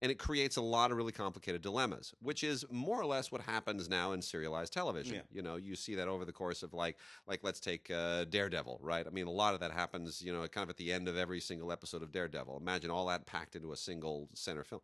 And it creates a lot of really complicated dilemmas, which is more or less what happens now in serialized television. Yeah. You know, you see that over the course of like, like let's take uh, Daredevil, right? I mean, a lot of that happens, you know, kind of at the end of every single episode of Daredevil. Imagine all that packed into a single center film.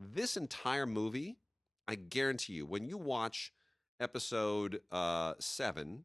This entire movie, I guarantee you, when you watch episode uh, seven,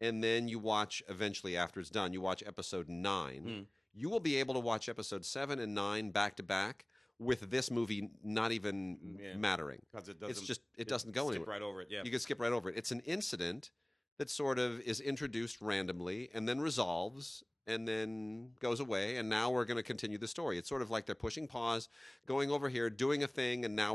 and then you watch eventually after it's done, you watch episode nine, Mm. you will be able to watch episode seven and nine back to back with this movie not even Yeah. mattering. because it doesn't It's just it doesn't go skip anywhere. right over it yeah You can skip right over it. It's an incident that sort of is introduced randomly and then resolves and then goes away and now we're going to continue the story. It's sort of like they're pushing pause, going over here, doing a thing and now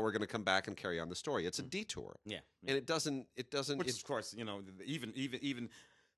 we're going to come back and carry on the story. It's a detour. yeah, yeah. And it doesn't it doesn't which it, of course you know even even even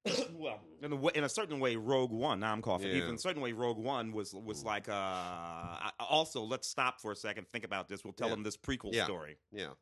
well, in a, way, in a certain way, Rogue One. Now I'm coughing. Yeah. In a certain way, Rogue One was was like. Uh, also, let's stop for a second. Think about this. We'll tell Yeah. them this prequel Yeah. story, Yeah.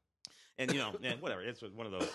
And you know, and whatever. It's one of those.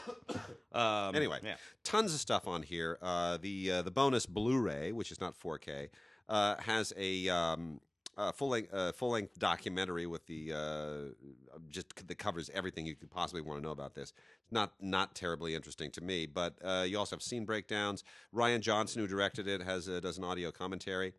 Um, Anyway. yeah. tons of stuff on here. Uh, the uh, the bonus Blu-ray, which is not 4K, uh, has a um, uh, full length uh, full length documentary with the uh, just that covers everything you could possibly want to know about this. Not not terribly interesting to me, but uh, you also have scene breakdowns. Rian Johnson, who directed it, has uh, does an audio commentary.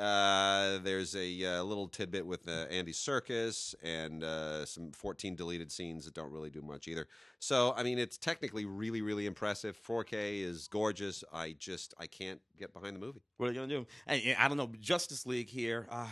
Uh, there's a uh, little tidbit with uh, Andy Serkis and uh, some 14 deleted scenes that don't really do much either. So, I mean, it's technically really, really impressive. 4K is gorgeous. I just, I can't get behind the movie. What are you gonna do? Hey, I don't know. Justice League here. Uh,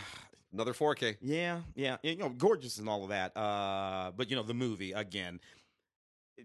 Another 4K. yeah, yeah. You know, gorgeous and all of that. Uh, but you know, the movie again.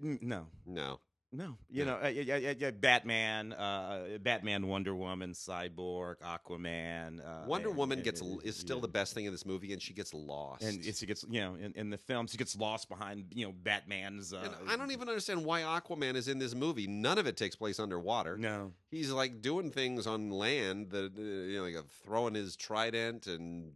No, No. No, you know, uh, yeah, yeah, yeah, Batman, uh, Batman, Wonder Woman, Cyborg, Aquaman. Uh, Wonder and- Woman and- gets and- is still yeah. the best thing in this movie, and she gets lost. and she gets you know in, in the film she gets lost behind you know Batman's. Uh, I don't even understand why Aquaman is in this movie. None of it takes place underwater. No, He's like doing things on land that uh, you know, like throwing his trident and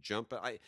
jumping. I,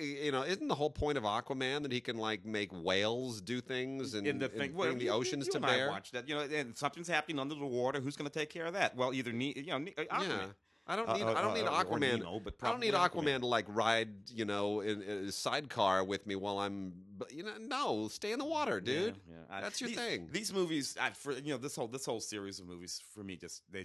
you know, isn't the whole point of Aquaman that he can like make whales do things and, in the and thing, bring the you- oceans you to and I bear? watched that, you know, and something's happening under the water. Who's going to take care of that? Well, either ne- you know, ne- uh, Aquaman. Yeah, I don't Uh, need. uh, I don't need uh, Aquaman. Nemo, but I don't need probably Aquaman to like ride, you know, in, in a sidecar with me while I'm, you know, no, stay in the water, dude. Yeah, yeah. That's your these, thing. These movies, I, for you know, this whole this whole series of movies for me just they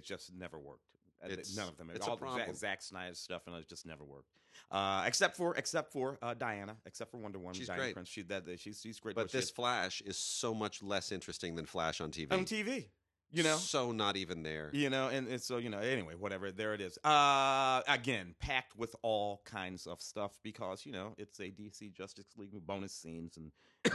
just never worked. It's- None of them. it's All the problem. Zack, Zack Snyder stuff and it just never worked. Uh, except for except for uh, Diana, except for Wonder Woman. She's Diana great. Prince. She that she's she's great. But this is. Flash is so much less interesting than Flash on TV. on TV, you know. so not even there. You know, and, and so you know. Anyway, whatever. There it is. Uh, again, packed with all kinds of stuff because you know it's a DC Justice League bonus scenes and, and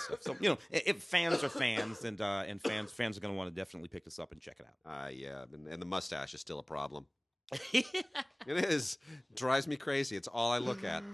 stuff. So you know, if fans are fans, and uh, and fans fans are going to want to definitely pick this up and check it out. Uh, yeah, and, and the mustache is still a problem. It is. Drives me crazy. It's all I look at.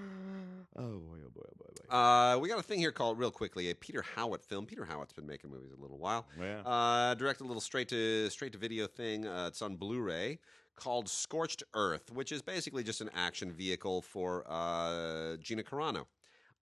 Oh boy! Oh boy! Oh boy! Oh boy. Uh, we got a thing here called, real quickly, a Peter Howitt film. Peter Howitt's been making movies a little while. yeah. Uh, directed a little straight to straight to video thing. Uh, it's on Blu-ray called Scorched Earth, which is basically just an action vehicle for uh, Gina Carano.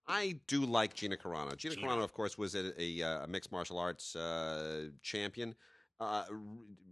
I do like Gina Carano. Gina, Gina. Carano, of course, was a, a, uh, mixed martial arts uh, champion. Uh,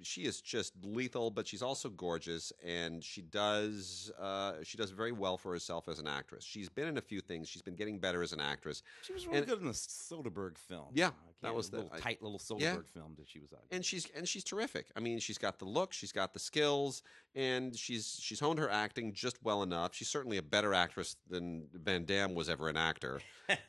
she is just lethal, but she's also gorgeous, and she does uh, she does very well for herself as an actress. She's been in a few things. She's been getting better as an actress. she was really and- good in the Soderbergh film. Yeah, that was the- little I- tight little Soderbergh Yeah. film that she was on. and she's and she's terrific. I mean, she's got the look, she's got the skills, and she's she's honed her acting just well enough. She's certainly a better actress than Van Damme was ever an actor.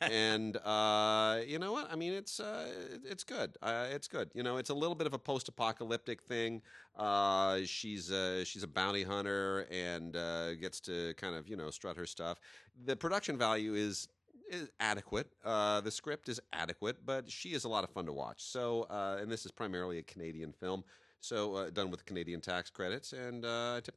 and uh, you know what? I mean, it's uh, it- it's good. Uh, it's good. You know, it's a little bit of a post-apocalyptic thing. Uh, she's uh, she's a bounty hunter and uh, gets to kind of you know strut her stuff. The production value is is adequate. Uh, the script is adequate, but she is a lot of fun to watch. So, uh, and this is primarily a Canadian film, so uh, done with Canadian tax credits, and uh, I tip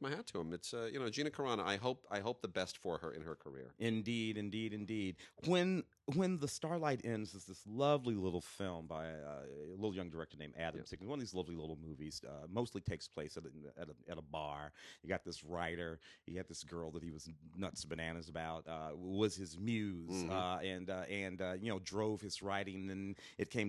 my hat to him. It's uh, you know Gina Carano. I hope I hope the best for her in her career. Indeed, indeed, indeed. When when the Starlight ends is this lovely little film by uh, a little young director named Adam. Sickman. One of these lovely little movies. Uh, mostly takes place at a, at a at a bar. You got this writer. You got this girl that he was nuts bananas about. Uh, was his muse, Mhm. uh, and uh, and uh, you know drove his writing. And it came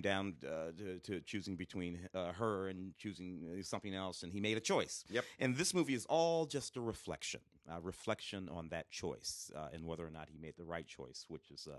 down uh, to, to choosing between uh, her and choosing something else. And he made a choice. Yep. And this movie is all just a reflection, a reflection on that choice uh, and whether or not he made the right choice, which is uh,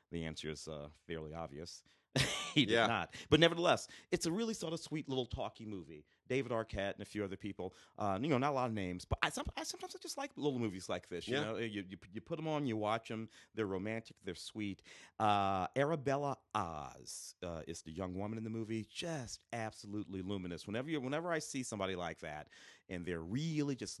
the answer is uh, fairly obvious. he did Yeah. not. But nevertheless, it's a really sort of sweet little talky movie. David Arquette and a few other people. Uh, you know, not a lot of names, but I, some, I sometimes I just like little movies like this. You Yeah. know, you, you you put them on, you watch them. They're romantic, they're sweet. Uh, Arabella Oz uh, is the young woman in the movie, just absolutely luminous. Whenever you, whenever I see somebody like that, and they're really just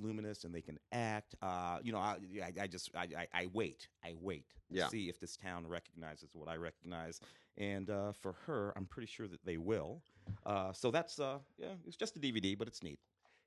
luminous and they can act, uh, you know, I, I, I just I, I, I wait, I wait to Yeah. see if this town recognizes what I recognize, and uh, for her, I'm pretty sure that they will. Uh, so that's uh, yeah, it's just a DVD, but it's neat.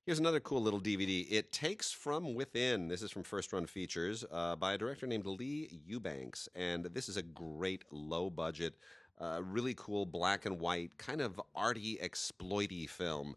Here's another cool little DVD. It takes from within. This is from First Run Features uh, by a director named Lee Eubanks, and this is a great low budget, uh, really cool black and white, kind of arty exploity film.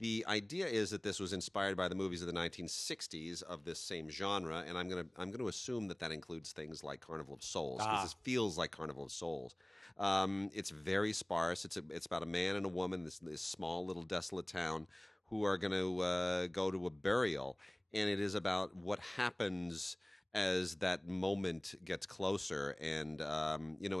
The idea is that this was inspired by the movies of the 1960s of this same genre, and I'm gonna I'm gonna assume that that includes things like Carnival of Souls because Ah. this feels like Carnival of Souls. Um, it's very sparse. It's a, it's about a man and a woman, this this small little desolate town, who are going to uh, go to a burial, and it is about what happens as that moment gets closer, and um, you know,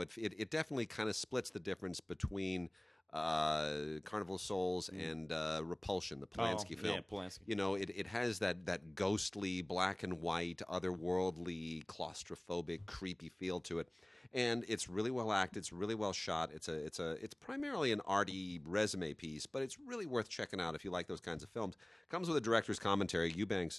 it it, it definitely kind of splits the difference between uh, Carnival of Souls and uh, Repulsion, the Polanski oh, film. Yeah, Polanski. You know, it, it has that that ghostly, black and white, otherworldly, claustrophobic, creepy feel to it, and it's really well acted. It's really well shot. It's a it's a it's primarily an arty resume piece, but it's really worth checking out if you like those kinds of films. Comes with a director's commentary. Eubanks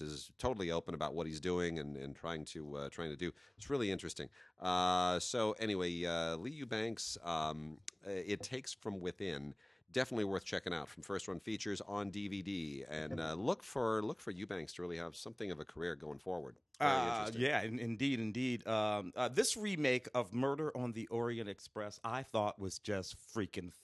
is totally open about what he's doing and, and trying to uh, trying to do. It's really interesting. Uh, so anyway, uh, Lee Eubanks, um, uh, it takes from within definitely worth checking out from First Run Features on DVD. And uh, look for look for Eubanks to really have something of a career going forward. Uh, yeah, in, indeed, indeed. Um, uh, this remake of Murder on the Orient Express, I thought was just freaking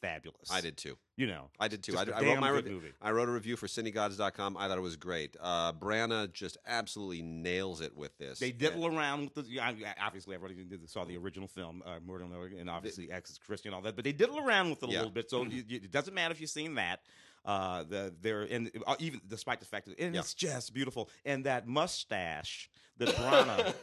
fabulous. I did too. You know, I did too. I, I wrote my rev- movie. I wrote a review for cinegods.com. I thought it was great. Uh, Branagh just absolutely nails it with this. They And- diddle around with the. obviously, everybody saw the original film, uh, Murder on the Orient, and obviously X is Christian and all that. But they diddle around with it a Yeah. little bit, so you, you- it doesn't matter if you've seen that. Uh, the there and uh, even despite the fact that and Yeah. it's just beautiful, and that mustache that Branagh,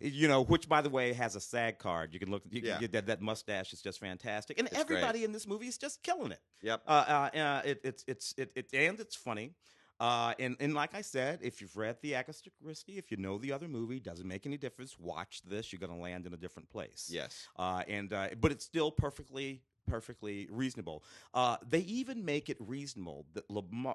it- you know, which by the way has a SAG card. You can look. You, Yeah. that that mustache is just fantastic, and It's great. everybody in this movie is just killing it. Yep. Uh, uh, uh, it, it's it's it, it and it's funny. Uh, and and like I said, if you've read the Agatha Christie, if you know the other movie, doesn't make any difference. Watch this; you're going to land in a different place. Yes. Uh, and uh, but it's still perfectly perfectly reasonable. Uh, they even make it reasonable that Lamar,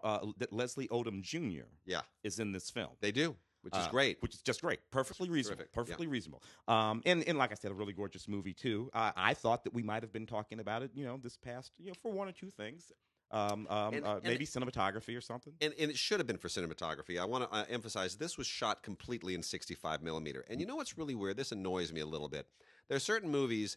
uh, that Leslie Odom Jr. Yeah. is in this film. They do, which is Uh, great. Which is just great. Perfectly reasonable. Terrific, yeah. Perfectly reasonable. Um, and, and like I said, a really gorgeous movie, too. Uh, I thought that we might have been talking about it, you know, this past, you know, for one or two things. Um, um, And- uh, and- maybe cinematography or something. and, and it should have been for cinematography. I want to uh, emphasize this was shot completely in 65 millimeter. And you know what's really weird? This annoys me a little bit. There are certain movies.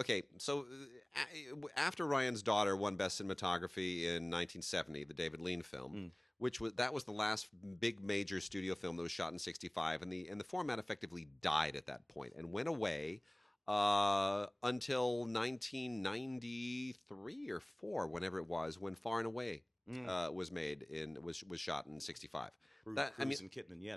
Okay, so uh, after Ryan's Daughter won Best Cinematography in 1970, the David Lean film, Mm. Which was that was the last big major studio film that was shot in 65, and the and the format effectively died at that point and went away uh, until 1993 or four, whenever it was, when Far and Away Mm. uh, was made in was was shot in 65. Cruise, that- I mean- and Kidman. Yeah,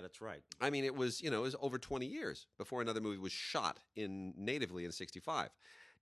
that's right. I mean, it was you know it was over 20 years before another movie was shot in natively in 65.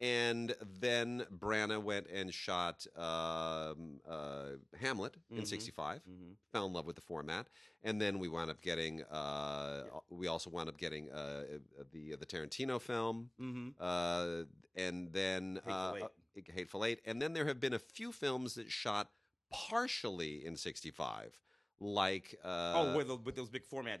And then Branagh went and shot um, uh, Hamlet in Mhm. 65. hmm Fell in love with the format, and then we wound up getting. Uh, we also wound up getting uh, the the Tarantino film, hmm uh, and then Hateful uh, Eight. uh, Hateful Eight, and then there have been a few films that shot partially in '65, like uh, oh, with, the, with those big format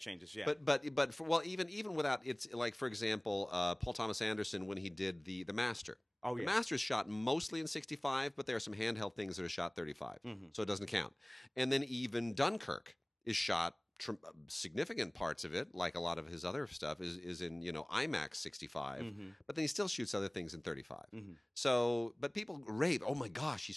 changes, yeah. but but but for, well, even even without it's like for example, uh, Paul Thomas Anderson when he did the the Master. oh, The yeah. Master is shot mostly in '65, but there are some handheld things that are shot 35, Mhm. so it doesn't count. And then even Dunkirk is shot. Tr- significant parts of it, like a lot of his other stuff, is is in you know IMAX 65, Mhm. but then he still shoots other things in 35. Mhm. So, but people rave, oh my gosh, he's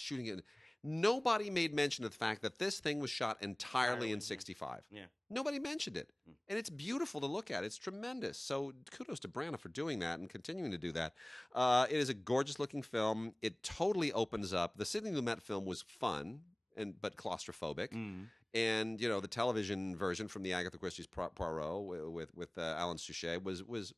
shooting it. Nobody made mention of the fact that this thing was shot entirely Entirely, in 65. Yeah. Nobody mentioned it. Mm. And it's beautiful to look at. It's tremendous. So kudos to Branagh for doing that and continuing to do that. Uh, it is a gorgeous looking film. It totally opens up. The Sidney Lumet film was fun. And, but claustrophobic, Mm. And you know the television version from the Agatha Christie's Poirot with with uh, Alan Suchet was was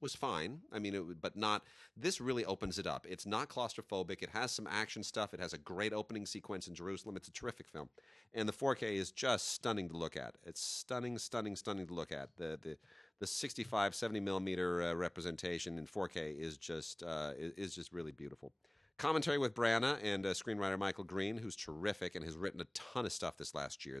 was fine. I mean, it, but not. This really opens it up. It's not claustrophobic. It has some action stuff. It has a great opening sequence in Jerusalem. It's a terrific film, and the 4K is just stunning to look at. It's stunning, stunning, stunning to look at. The the the 65, 70 millimeter uh, representation in 4K is just uh, is just really beautiful. Commentary with Branagh and uh, screenwriter Michael Green, who's terrific and has written a ton of stuff this last year.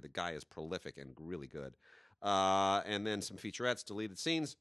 The guy is prolific and really good. Uh, and then some featurettes, deleted scenes.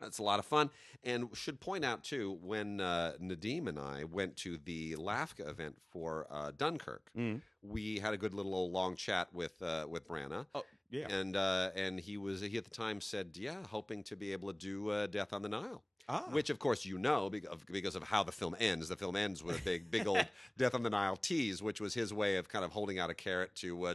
That's a lot of fun. And should point out, too, when uh, Nadim and I went to the LAFCA event for uh, Dunkirk, Mm. we had a good little old long chat with uh, with Branagh. Oh. Yeah. and uh, and he was he at the time said, yeah, hoping to be able to do uh, Death on the Nile. Ah. Which, of course, you know because of, how the film ends. The film ends with a big, big old Death on the Nile tease, which was his way of kind of holding out a carrot to uh,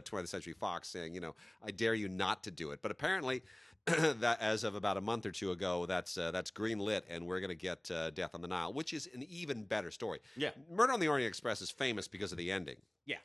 20th Century Fox, saying, you know, I dare you not to do it. But apparently, that as of about a month or two ago, that's uh, that's green lit, and we're going to get uh, Death on the Nile, which is an even better story. Yeah. Murder on the Orient Express is famous because of the ending Yeah.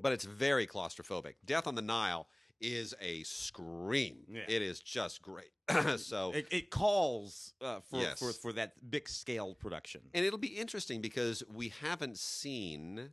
but it's very claustrophobic. Death on the Nile is a scream. Yeah. It is just great. so, It, it calls uh, for, Yes. for for that big scale production. and it'll be interesting because we haven't seen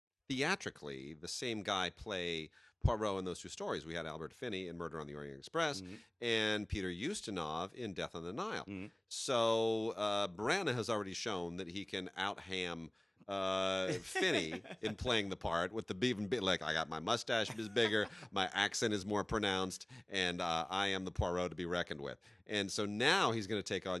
theatrically the same guy play Poirot in those two stories. We had Albert Finney in Murder on the Orient Express Mhm. and Peter Ustinov in Death on the Nile. Mhm. So uh, Branagh has already shown that he can out ham uh, Finney in playing the part with the even bit like I got my mustache is bigger, my accent is more pronounced, and uh, I am the Poirot to be reckoned with. And so now he's going to take on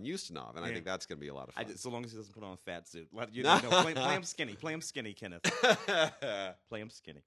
Ustinov, and I think that's going to be a lot of fun. did- so long as he doesn't put on a fat suit. Let, you know, play, play him skinny. Play him skinny, Kenneth. Play him skinny.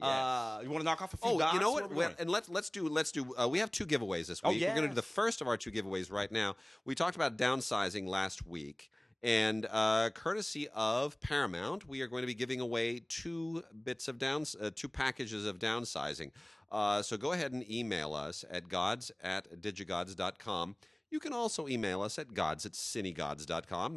Uh, you want to knock off a few Oh, dots? you know what? we and let's let's do let's do. Uh, we have two giveaways this Oh, week. We're going to do the first of our two giveaways right now. We talked about downsizing last week, and uh, courtesy of Paramount, we are going to be giving away two bits of downs, uh, two packages of downsizing. Uh, so go ahead and email us at gods at digigods.com. You can also email us at gods at cinegods.com.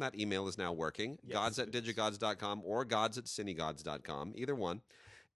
That email is now working. Yes, gods at digigods.com or gods at cinegods.com, either one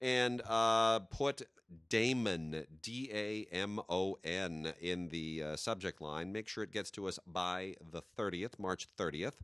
and uh, put Damon D A M O N in the uh, subject line. Make sure it gets to us by the thirtieth, March thirtieth.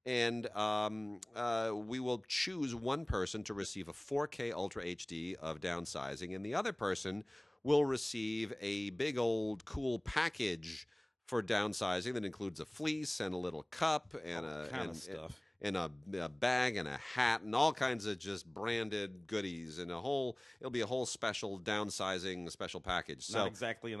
And um, uh, we will choose one person to receive a 4K Ultra HD of downsizing, and the other person will receive a big old cool package for downsizing that includes a fleece and a little cup and All a kind and, of stuff. And a, a bag and a hat and all kinds of just branded goodies and a whole it'll be a whole special downsizing special package. So Not exactly an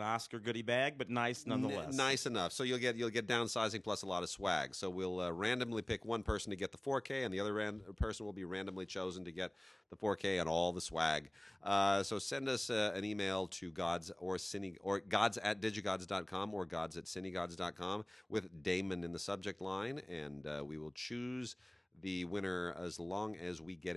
Oscar goodie bag, but nice N- nonetheless. nice enough. So you'll get you'll get downsizing plus a lot of swag. So we'll uh, randomly pick one person to get the 4k and the other ran- person will be randomly chosen to get the 4k and all the swag. Uh, so send us uh, an email to gods or cine or gods at digigods.com or gods at cinegods.com with damon in the subject line. And uh, we will choose the winner as long as we get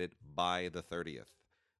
it by the 30th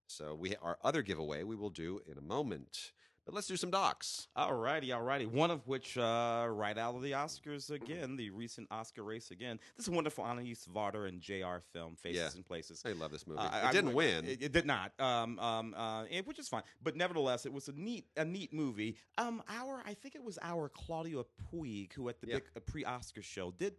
so we our other giveaway we will do in a moment but let's do some docs Alrighty, alrighty. One of which, uh, right out of the Oscars again, the recent Oscar race again. This wonderful Agnès Varda and JR film, Faces Yeah. and Places. I love this movie. Uh, it I- didn't I- win. It, it did not. Um, um, uh, and- which is fine, but nevertheless, it was a neat, a neat movie. Um, our, I think it was our Claudia Puig who at the Yeah. uh, pre-Oscar show did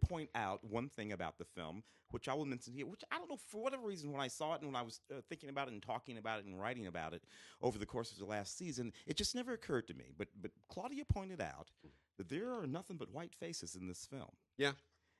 point out one thing about the film, which I will mention here. Which I don't know for whatever reason when I saw it and when I was uh, thinking about it and talking about it and writing about it over the course of the last season, it just never occurred to me. But but Claudia pointed out that there are nothing but white faces in this film. yeah.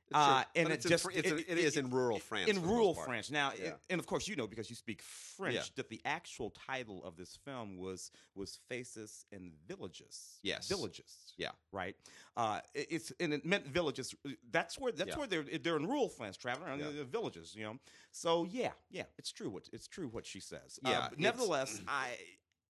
It's Uh, and it's in just Fr- it's in- it- it it- is in rural France. in rural France. Now, Yeah. it- and of course, you know because you speak French Yeah. that the actual title of this film was was Faces and Villages. Yes. villages. Yeah. right. Uh, it- it's and it meant villages. That's where that's Yeah. where they're they're in rural France, traveling around the villages. You know, so yeah, yeah, it's true. What it's true what she says. Uh, Yeah, it's- nevertheless, I.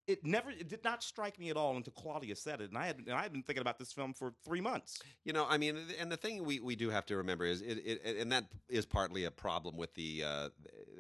It never, it did not strike me at all until Claudia said it, and I had, and I had been thinking about this film for three months. You know, I mean, and the thing we, we do have to remember is it, it and that is partly a problem with the uh,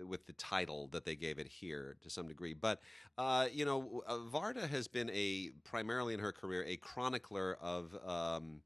with the title that they gave it here to some degree. But uh, you know, uh, Varda has been a primarily in her career a chronicler of um,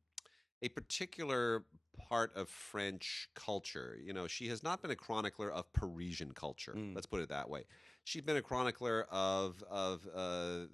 a particular part of French culture. You know, she has not been a chronicler of Parisian culture. Mm. Let's put it that way. She's been a chronicler of of uh,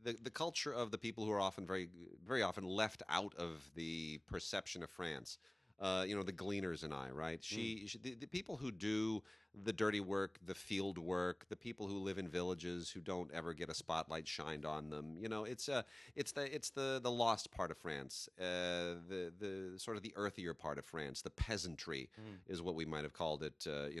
the the culture of the people who are often very very often left out of the perception of France. Uh, you know, the gleaners and I, right? She, she the, the people who do the dirty work, the field work, the people who live in villages who don't ever get a spotlight shined on them. You know, it's uh, it's the it's the the lost part of France, uh, the the sort of the earthier part of France, the peasantry is what we might have called it, uh, you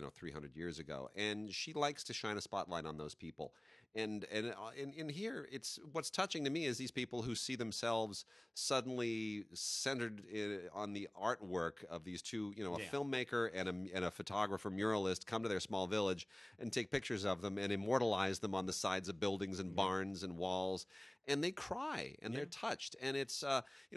know, 300 years ago. And she likes to shine a spotlight on those people. And and uh, in, in here, it's what's touching to me is these people who see themselves suddenly centered in, on the artwork of these two, you know, a Yeah. filmmaker and a, and a photographer muralist come to their small village and take pictures of them and immortalize them on the sides of buildings and barns and walls. And they cry and they're touched. And it's, uh, you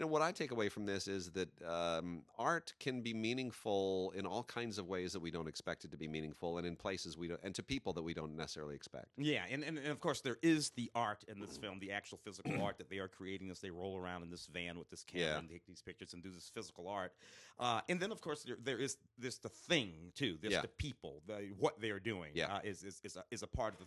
know, what I take away from this is that um, art can be meaningful in all kinds of ways that we don't expect it to be meaningful, and in places we don't, and to people that we don't necessarily expect. Yeah, and, and, and of course there is the art in this film, the actual physical art that they are creating as they roll around in this van with this camera Yeah. and take these pictures and do this physical art. Uh, and then of course there, there is this the thing too. There's Yeah. the people, the what they're doing. Yeah. uh, is is is a, is a part of the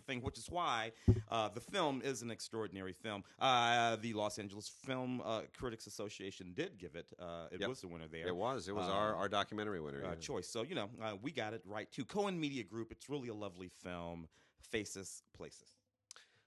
thing, which is why uh, the film is an extraordinary film. Uh, the Los Angeles Film uh, Critics Association did give it. Uh, it Yep. was the winner there. It was, it was our, Um, our documentary winner. uh, yeah. choice. So you know, uh, we got it right too. Cohen Media Group. It's really a lovely film. Faces, places.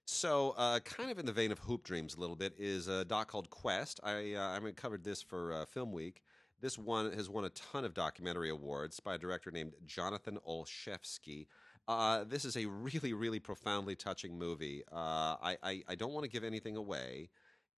So, uh, kind of in the vein of Hoop Dreams a little bit is a doc called Quest. I uh, I covered this for uh, Film Week. This one has won a ton of documentary awards by a director named Jonathan Olshefski. Uh, this is a really, really profoundly touching movie. Uh, I, I I don't want to give anything away.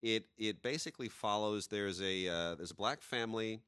It it basically follows. There's a uh, there's a black family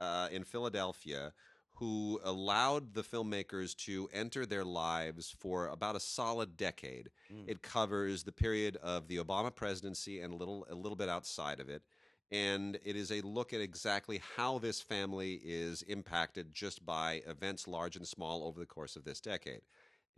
uh, in Philadelphia who allowed the filmmakers to enter their lives for about a solid decade. It covers the period of the Obama presidency and a little a little bit outside of it. And it is a look at exactly how this family is impacted just by events large and small over the course of this decade.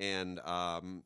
And um,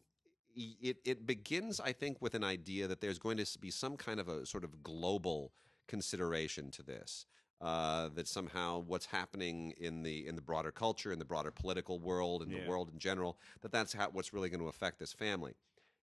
it, it begins, I think, with an idea that there's going to be some kind of a sort of global consideration to this. Uh, that somehow what's happening in the in the broader culture, in the broader political world, in Yeah. the world in general, that that's how, what's really going to affect this family.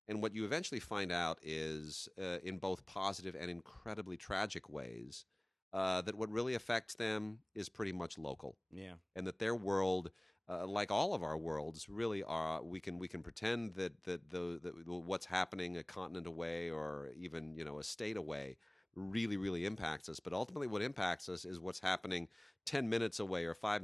And what you eventually find out is, uh, in both positive and incredibly tragic ways, uh, that what really affects them is pretty much local Yeah. and that their world, uh, like all of our worlds, really are. We can we can pretend that that the that what's happening a continent away or even you know a state away really really impacts us. But ultimately, what impacts us is what's happening ten minutes away or five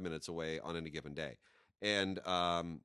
minutes away on any given day, and. Um,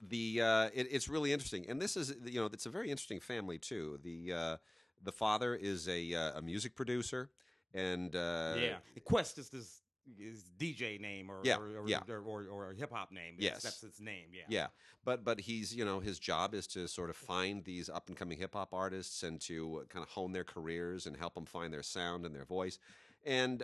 the uh, it, it's really interesting, and this is you know it's a very interesting family too. The uh, the father is a uh, a music producer, and uh, yeah. Quest is this is DJ name or Yeah, or, or, yeah. or, or, or a hip hop name. It's- Yes. that's its name. Yeah. Yeah, but but he's you know his job is to sort of find these up and coming hip hop artists and to kind of hone their careers and help them find their sound and their voice. And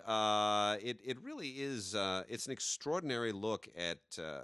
uh, it it really is uh, it's an extraordinary look at, uh,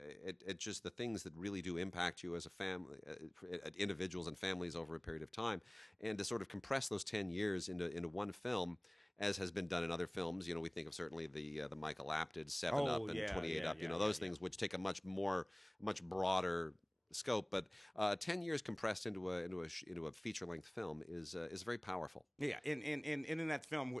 at at just the things that really do impact you as a family, uh, at individuals and families over a period of time, and to sort of compress those ten years into into one film. As has been done in other films, you know, we think of certainly the uh, the Michael Apted Seven Oh, Up and yeah, Twenty Eight yeah, Up, you yeah, know, those things which take a much more much broader scope. But uh, ten years compressed into a into a into a feature length film is uh, is very powerful. Yeah, and and, and, in that film, uh,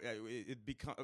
it, it become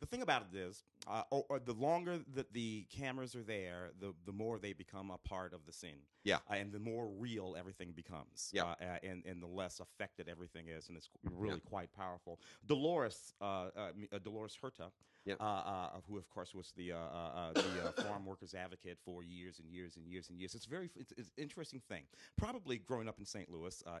the thing about it is, uh, or, or the longer that the cameras are there, the the more they become a part of the scene. Yeah. uh, and the more real everything becomes. Yeah. uh, uh, and and the less affected everything is, and it's really quite powerful. Dolores, uh, uh, uh, Dolores Huerta. Yeah. Uh, uh, who of course was the uh, uh, uh, the uh, farm workers advocate for years and years and years and years. It's very it's, it's an interesting thing. Probably growing up in St. Louis uh,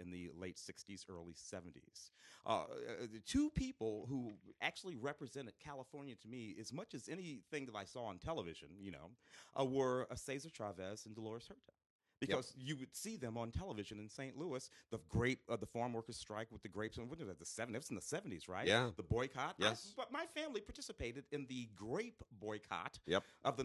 in the late '60s, early '70s, uh, uh, the two people who actually represented California to me as much as anything that I saw on television, you know, uh, were uh, Cesar Chavez and Dolores Huerta. Because you would see them on television in St. Louis, the grape, uh, the farm workers strike with the grapes. And when was that? The seven? It was in the seventies, right? Yeah. The boycott. I- Yes. but my family participated in the grape boycott Yep. of the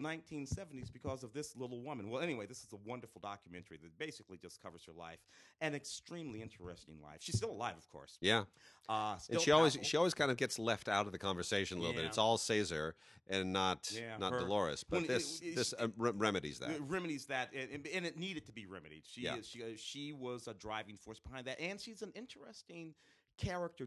1970s because of this little woman. Well, anyway, this is a wonderful documentary that basically just covers her life, an extremely interesting life. She's still alive, of course. Yeah, Uh, and she always she always kind of gets left out of the conversation a little bit. It's all Cesar and not Yeah, not her- Dolores. But when it- this it- this uh, re- remedies that. Remedies that, and, and- and it needed to be remedied. She Yeah. is, she uh, she was a driving force behind that, and she's an interesting character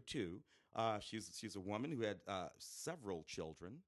too. Uh, she's she's a woman who had uh, several children.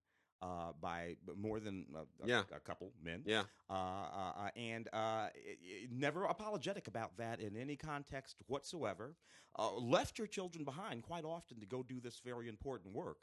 Uh, by more than uh, a, Yeah. a couple men, Yeah, uh, uh, uh, and uh, i- i- never apologetic about that in any context whatsoever. Uh, left your children behind quite often to go do this very important work.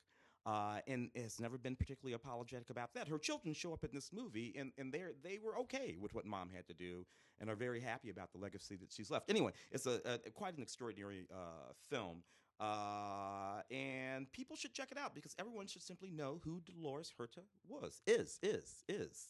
Uh, and has never been particularly apologetic about that. Her children show up in this movie, and, and they they were okay with what mom had to do, and are very happy about the legacy that she's left. Anyway, it's a, a quite an extraordinary uh, film, uh, and people should check it out because everyone should simply know who Dolores Huerta was, is, is, is.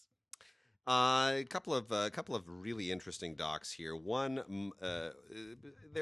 Uh, a couple of a couple of really interesting docs here. One, mm, uh,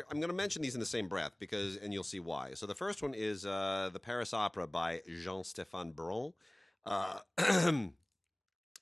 I'm going to mention these in the same breath because, and you'll see why. So the first one is uh, the Paris Opera by Jean-Stéphane Bron. Uh,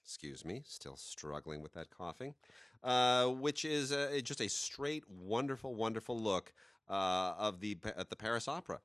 excuse me, still struggling with that coughing. Uh, which is uh, just a straight, wonderful, wonderful look uh, of the at the Paris Opera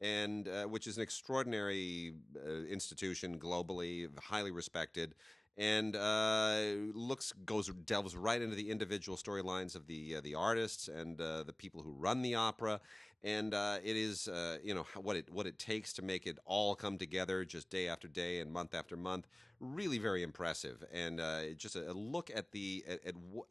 and uh, which is an extraordinary uh, institution globally, highly respected, and uh, looks goes delves right into the individual storylines of the uh, the artists and uh, the people who run the opera, and uh, it is you know what it what it takes to make it all come together just day after day and month after month. Really, very impressive, and just a, a, look at the at,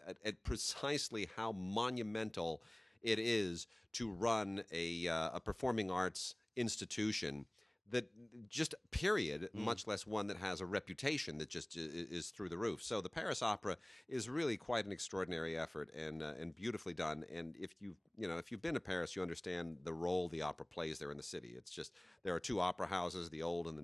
at, at precisely how monumental it is to run a, uh, a performing arts institution that just period mm. much less one that has a reputation that just is through the roof. So the paris opera is really quite an extraordinary effort and uh, and beautifully done. And if you you know if you've been to paris you understand the role the opera plays there in the city. It's just there are two opera houses the old and the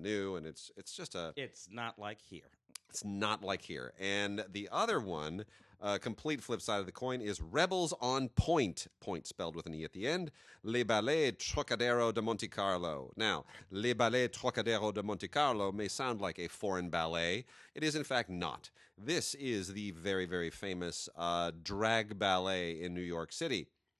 new and it's it's just a it's not like here. It's not like here. And the other one uh, complete flip side of the coin is Rebels on Pointe, point spelled with an E at the end, Les Ballets Trockadero de Monte Carlo. Now, Les Ballets Trockadero de Monte Carlo may sound like a foreign ballet. It is, in fact, not. This is the very, very famous uh, drag ballet in New York City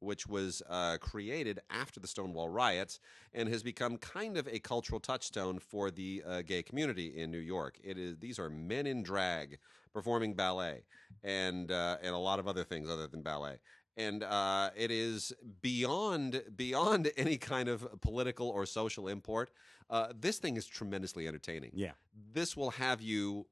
which was uh, created after the Stonewall riots and has become kind of a cultural touchstone for the uh, gay community in New York. It is these are men in drag performing ballet and uh, and a lot of other things other than ballet. And uh, it is beyond beyond any kind of political or social import. Uh, this thing is tremendously entertaining. Yeah, this will have you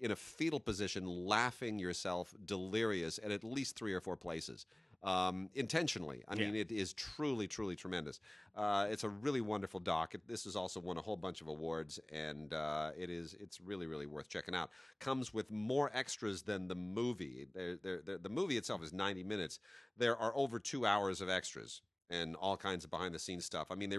in a fetal position, laughing yourself delirious at at least three or four places um, intentionally. I yeah. mean, it is truly, truly tremendous. Uh, it's a really wonderful doc. It, this has also won a whole bunch of awards, and uh, it is it's really, really worth checking out. Comes with more extras than the movie. They're, they're, they're, the movie itself is ninety minutes. There are over two hours of extras and all kinds of behind the scenes stuff. I mean, they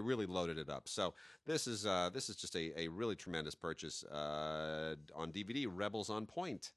really loaded it up. So this is uh, this is just a, a really tremendous purchase uh, on DVD. Rebels on Pointe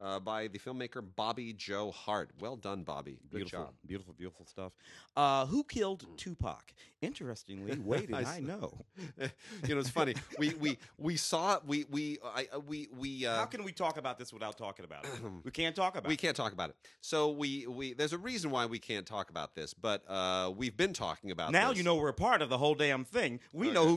uh, by the filmmaker Bobbi Jo Hart. Well done, Bobby. Good beautiful, job. beautiful, beautiful stuff. Uh, who killed Tupac? Interestingly, and I, I know. you know, it's funny. we we we saw we we I, uh, we we. Uh, How can we talk about this without talking about it? we can't talk about. It. We it. can't talk about it. So we we there's a reason why we can't talk about this, but uh, we've been talking about. Now this. you know we're a part of the whole damn thing. We okay. know who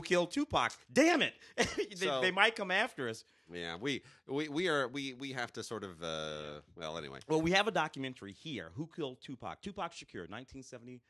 killed Tupac. Damn it! they, so, they might come after us. Yeah, we we we are we we have to sort of uh, well anyway. Well, we have a documentary here. Who killed Tupac? Tupac Shakur, 1971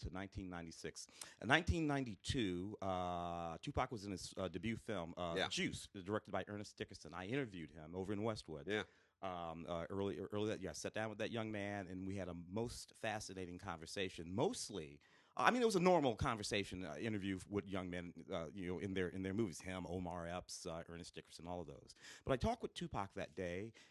to 1996. In 1992, uh, Tupac was in his uh, debut film, uh, yeah. Juice, directed by Ernest Dickerson. I interviewed him over in Westwood. Yeah. Um, uh, early, early that, yeah, sat down with that young man, and we had a most fascinating conversation. Mostly I mean, it was a normal conversation uh, interview with young men, uh, you know, in their in their movies. Him, Omar Epps, uh, Ernest Dickerson, all of those. But I talked with Tupac that day.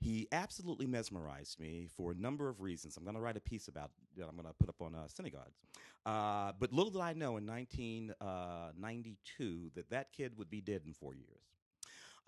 He absolutely mesmerized me for a number of reasons. I'm going to write a piece about that. I'm going to put up on uh, CineGods. Uh, but little did I know in 1992 uh, that that kid would be dead in four years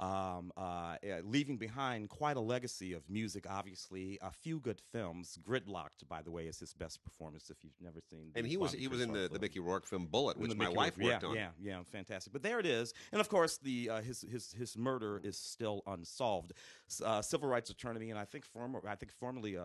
um, uh, eh, leaving behind quite a legacy of music, obviously. A few good films. Gridlock'd, by the way, is his best performance if you've never seen And he was he was in the, the Mickey Rourke film Bullet, which my Mickey wife Rourke, worked yeah, on. Yeah, yeah, fantastic. But there it is. And of course, the uh, his, his, his murder is still unsolved. Uh, civil rights attorney, and I think former, I think formerly uh,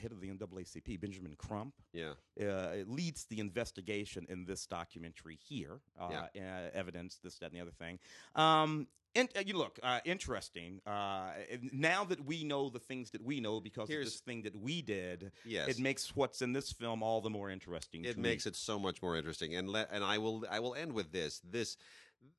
head of the NAACP, Benjamin Crump, yeah, uh, leads the investigation in this documentary here. Uh, yeah. evidence, this, that, and the other thing. Um, and uh, you look uh, interesting. Uh, now that we know the things that we know because Here's, of this thing that we did, yes. it makes what's in this film all the more interesting. It makes me. it so much more interesting. And let and I will I will end with this. This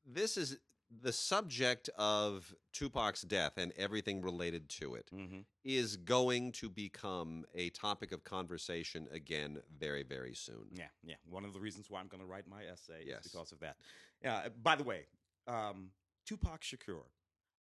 this is the subject of Tupac's death and everything related to it mm-hmm. is going to become a topic of conversation again very, very soon. Yeah, yeah. One of the reasons why I'm going to write my essay yes. is because of that. Yeah. by the way, um, Tupac Shakur.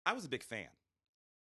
I was a big fan.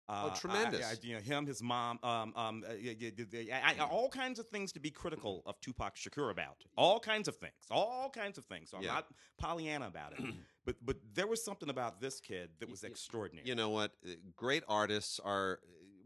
Uh, oh, tremendous! I, I, you know him, his mom, um, um, uh, I, I, all kinds of things to be critical of Tupac Shakur about. All kinds of things. All kinds of things. So I'm yeah. not Pollyanna about it. but but there was something about this kid that was extraordinary. You know what? Great artists are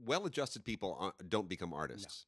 well-adjusted people don't become artists.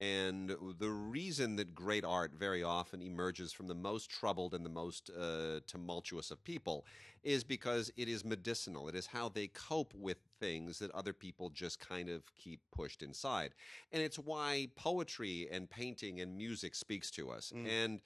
And the reason that great art very often emerges from the most troubled and the most uh, tumultuous of people is because it is medicinal. It is how they cope with things that other people just kind of keep pushed inside. And it's why poetry and painting and music speaks to us. Mm. And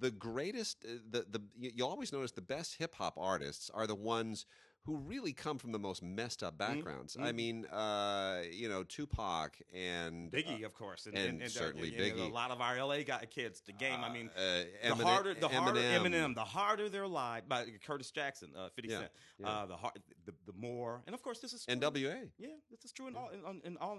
the greatest, uh, the, the, you you always notice the best hip hop artists are the ones who really come from the most messed up backgrounds. I mhm. mean, uh, you know, Tupac and uh, Biggie, of course, and, and uh, certainly know, Biggie. A lot of our LA guy kids, the game. I mean, uh, the Eminem, harder, the harder Eminem. Eminem, the harder their life. By Curtis Jackson, uh, Fifty Yeah, Cent, yeah. uh, the, hard, the the more, and of course, this is true. NWA. Yeah, this is true in all in, in all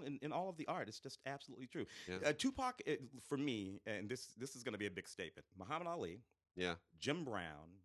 in, in all of the art. It's just absolutely true. Yeah. Uh, Tupac, uh, for me, and this this is going to be a big statement. Muhammad Ali, Yeah. Jim Brown,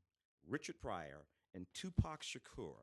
Richard Pryor, and Tupac Shakur.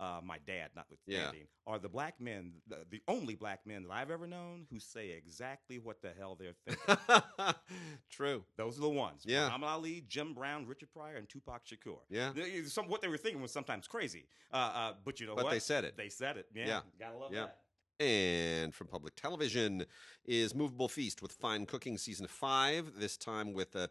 Uh, my dad, notwithstanding, are the black men, the, the only black men that I've ever known who say exactly what the hell they're thinking. True. Those are the ones. Yeah. Muhammad Ali, Jim Brown, Richard Pryor, and Tupac Shakur. Yeah. Some, what they were thinking was sometimes crazy. Uh, uh, but you know But what? they said it. They said it. Yeah. Yeah. Gotta love Yeah. that. And from public television is Moveable Feast with Fine Cooking Season 5, this time with uh,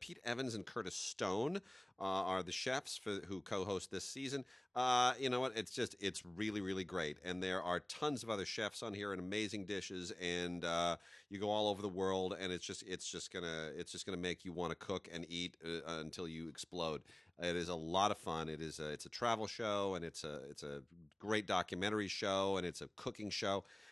Pete Evans and Curtis Stone uh, are the chefs for, who co-host this season. Uh, you know what? It's just, it's really, really great. And there are tons of other chefs on here and amazing dishes. And uh, you go all over the world and it's just, it's just gonna, it's just gonna make you want to cook and eat uh, until you explode. It is a lot of fun. It is a, it's a travel show and it's a, it's a great documentary show and it's a cooking show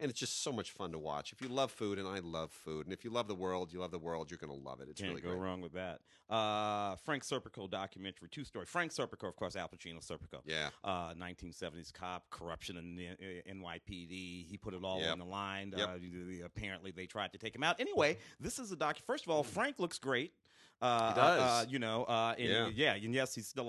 and it's just so much fun to watch. If you love food, and I love food, and if you love the world, you love the world, you're going to love it. It's Can't really go great. wrong with that. Uh, Frank Serpico documentary, two story. Frank Serpico, of course, Al Pacino Serpico. Yeah, Uh, 1970s cop, corruption in the uh, NYPD. He put it all Yep. on the line. Yep. Uh, apparently, they tried to take him out. Anyway, this is a doc. First of all, Frank looks great. Uh, He does. Uh, you know, uh, and, Yeah. yeah, and yes, he's still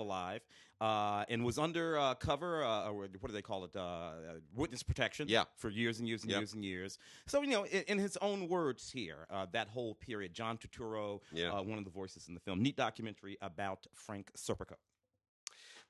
alive. Uh, and was under uh, cover, uh, or what do they call it? Uh, uh, witness protection. Yeah. For years and years and Yep. years and years. So you know, in, in his own words here, uh, that whole period, John Turturro, yeah. uh, one of the voices in the film, neat documentary about Frank Serpico.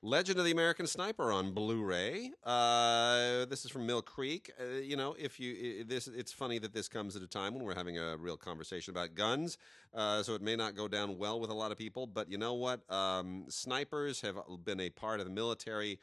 Legend of the American Sniper on Blu-ray. Uh, this is from Mill Creek. Uh, you know, if you this, it's funny that this comes at a time when we're having a real conversation about guns. Uh, so it may not go down well with a lot of people, but you know what? Um, snipers have been a part of the military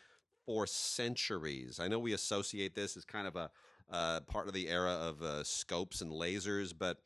for centuries. I know we associate this as kind of a uh, part of the era of uh, scopes and lasers, but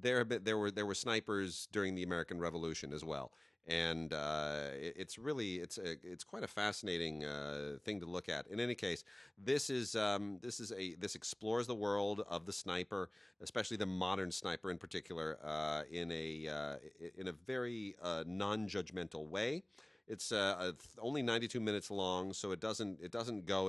there have been, there were there were snipers during the American Revolution as well and uh, it- it's really it's a, it's quite a fascinating uh, thing to look at. In any case, this is um, this is a this explores the world of the sniper, especially the modern sniper in particular, uh, in a uh, in a very uh, non-judgmental way. It's uh, uh, only 92 minutes long, so it doesn't it doesn't go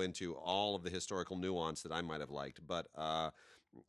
into all of the historical nuance that I might have liked, but.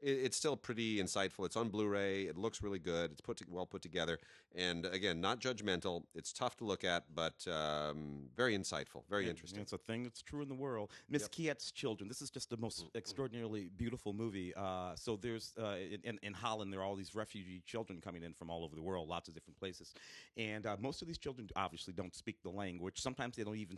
It, it's still pretty insightful. It's on Blu-ray. It looks really good. It's put to, well put together, and again, not judgmental. It's tough to look at, but um, very insightful, very And interesting. It's a thing that's true in the world. Miss Kiet's Children. This is just the most extraordinarily beautiful movie. Uh, so there's uh, in, in Holland there are all these refugee children coming in from all over the world, lots of different places, and uh, most of these children obviously don't speak the language. Sometimes they don't even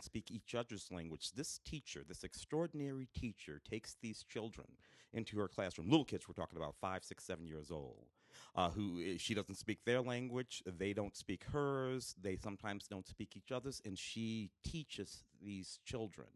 speak each other's language. This teacher, this extraordinary teacher, takes these children into her classroom. Little kids, we're talking about five, six, seven years old. Uh, who uh, she doesn't speak their language, they don't speak hers, they sometimes don't speak each other's, and she teaches these children.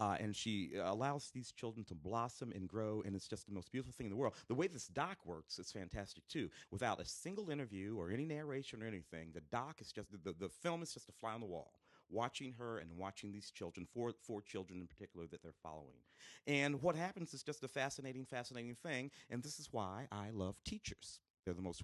Uh, and she allows these children to blossom and grow, and it's just the most beautiful thing in the world. The way this doc works is fantastic too. Without a single interview or any narration or anything, the doc is just the, the film is just a fly on the wall. Watching her and watching these children, four four children in particular that they're following, and what happens is just a fascinating, fascinating thing. And this is why I love teachers. They're the most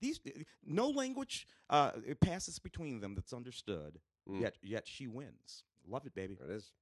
these no language uh, it passes between them that's understood. Mm. Yet yet she wins. Love it, baby. There it is.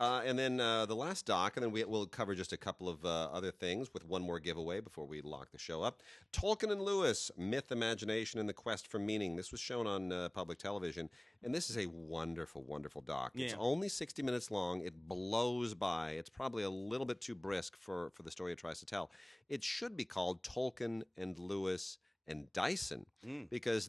Uh, and then uh, the last doc, and then we, we'll cover just a couple of uh, other things with one more giveaway before we lock the show up. Tolkien and Lewis, Myth, Imagination, and the Quest for Meaning. This was shown on uh, public television, and this is a wonderful, wonderful doc. It's only 60 minutes long. It blows by. It's probably a little bit too brisk for, for the story it tries to tell. It should be called Tolkien and Lewis and Dyson Mm. because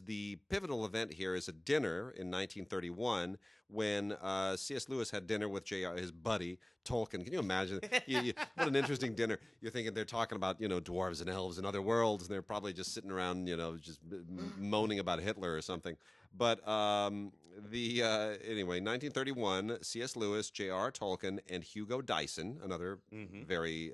the pivotal event here is a dinner in 1931 when uh, C.S. Lewis had dinner with J.R. his buddy Tolkien. Can you imagine? you, you, what an interesting dinner! You're thinking they're talking about you know dwarves and elves and other worlds, and they're probably just sitting around you know just m- moaning about Hitler or something. But um, the uh, anyway, 1931, C.S. Lewis, J.R. Tolkien, and Hugo Dyson, another Mhm. very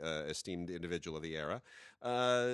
uh, esteemed individual of the era, uh,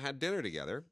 had dinner together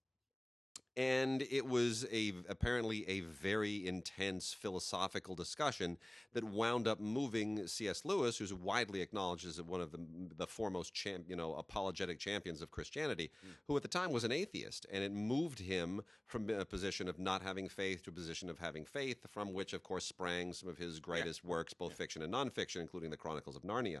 and it was a apparently a very intense philosophical discussion that wound up moving C.S. Lewis, who's widely acknowledged as one of the the foremost champ, you know, apologetic champions of Christianity, who at the time was an atheist, and it moved him from a position of not having faith to a position of having faith, from which, of course, sprang some of his greatest works, both fiction and nonfiction, including the Chronicles of Narnia.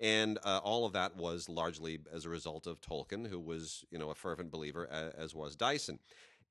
And uh, all of that was largely as a result of Tolkien, who was, you know, a fervent believer, a- as was Dyson.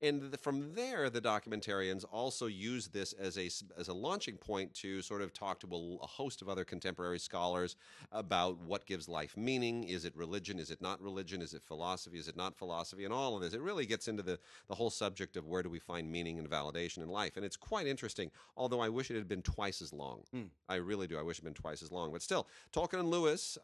And th- from there, the documentarians also use this as a as a launching point to sort of talk to a host of other contemporary scholars about what gives life meaning. Is it religion? Is it not religion? Is it philosophy? Is it not philosophy? And all of this. It really gets into the the whole subject of where do we find meaning and validation in life. And it's quite interesting. Although I wish it had been twice as long. Hmm. I really do. I wish it had been twice as long. But still, Tolkien and Lewis,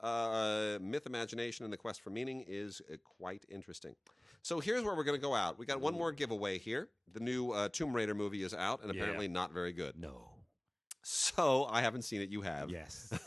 uh, myth, imagination, and the quest for meaning is uh, quite interesting. So here's where we're going to go out. We got one more giveaway here. The new uh, Tomb Raider movie is out, and Yeah. apparently not very good. No. So I haven't seen it. You have. Yes.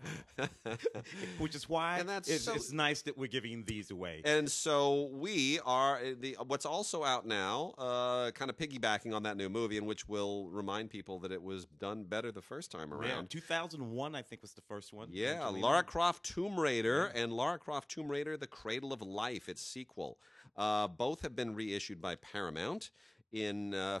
Which is why And that's it's, so- it's nice that we're giving these away. And so we are uh, the what's also out now, uh, kind of piggybacking on that new movie, in which we'll remind people that it was done better the first time Yeah, around. 2001, I think, was the first one. Yeah, Angelina. Lara Croft Tomb Raider and Lara Croft Tomb Raider: The Cradle of Life, its sequel. Uh, both have been reissued by Paramount in uh,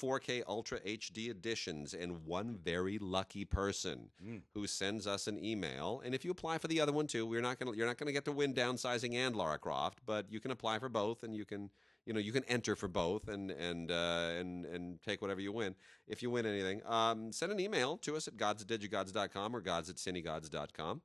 4K Ultra HD editions, and one very lucky person Mm. who sends us an email. And if you apply for the other one too, we're not gonna you're not gonna get to win downsizing and Lara Croft, but you can apply for both, and you can you know you can enter for both and and uh, and and take whatever you win if you win anything. Um, send an email to us at gods at digigods.com or gods at cinegods.com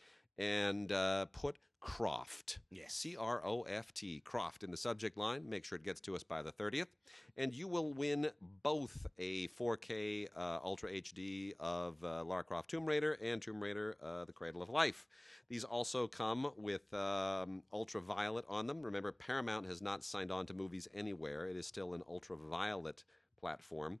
and uh, put Croft, Yes. C R O F T, Croft in the subject line. Make sure it gets to us by the 30th. And you will win both a 4K uh, Ultra HD of uh, Lara Croft Tomb Raider and Tomb Raider uh, The Cradle of Life. These also come with um, ultraviolet on them. Remember, Paramount has not signed on to movies anywhere, it is still an ultraviolet platform.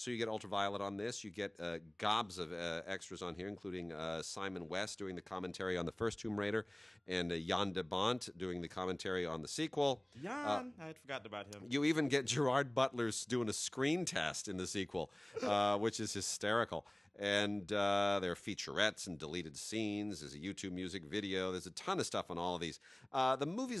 So you get ultraviolet on this. You get uh, gobs of uh, extras on here, including uh, Simon West doing the commentary on the first Tomb Raider, and uh, Jan de Bont doing the commentary on the sequel. Jan, I had forgotten about him. You even get Gerard Butler's doing a screen test in the sequel, uh, which is hysterical. And uh, there are featurettes and deleted scenes. There's a YouTube music video. There's a ton of stuff on all of these. Uh, the movies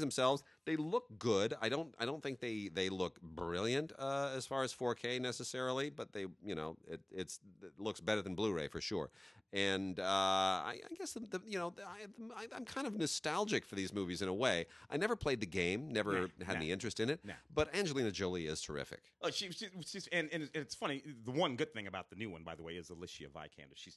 themselves, they look good. I don't, I don't think they they look brilliant uh, as far as 4K necessarily, but they, you know, it, it's it looks better than Blu-ray for sure. And uh, I, I guess the, the, you know I, I, I'm kind of nostalgic for these movies in a way. I never played the game, never Nah, had nah. any interest in it. Nah. But Angelina Jolie is terrific. Oh, she, she, she's and, and it's funny. The one good thing about the new one, by the way, is Alicia Vikander. She's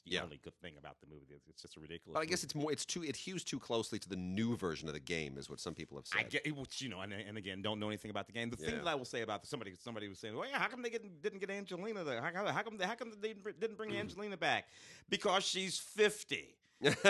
the Yeah. only good thing about the movie. It's, just a ridiculous. But I guess movie. it's more. It's too. It hews too closely to the new version of the game, is what some people have said. I get which, you know, and, and again, don't know anything about the game. The thing that I will say about the, somebody, somebody was saying, "Well, yeah, how come they get, didn't get Angelina? There? How, how, how come, how come they didn't didn't bring Angelina back? Because she's fifty.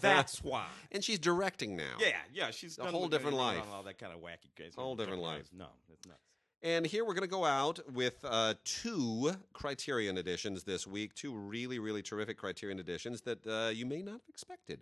That's why. and she's directing now. Yeah, yeah, she's A done whole with different life. All that kind of wacky crazy. Whole different life. No, it's nuts. And here we're going to go out with uh, two Criterion editions this week. Two really, really terrific Criterion editions that uh, you may not have expected.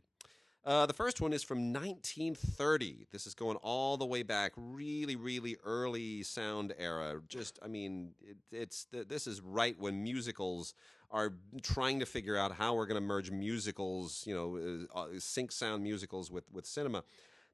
Uh, the first one is from 1930. This is going all the way back, really, really early sound era. Just, I mean, it, it's th- this is right when musicals are trying to figure out how we're going to merge musicals, you know, uh, uh, sync sound musicals with with cinema.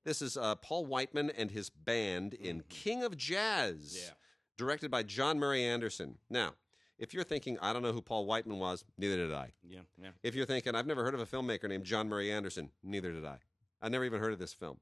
This is uh, Paul Whiteman and his band in King of Jazz, Yeah. directed by John Murray Anderson. Now, if you're thinking, I don't know who Paul Whiteman was, neither did I. Yeah, yeah. If you're thinking, I've never heard of a filmmaker named John Murray Anderson, neither did I. I never even heard of this film.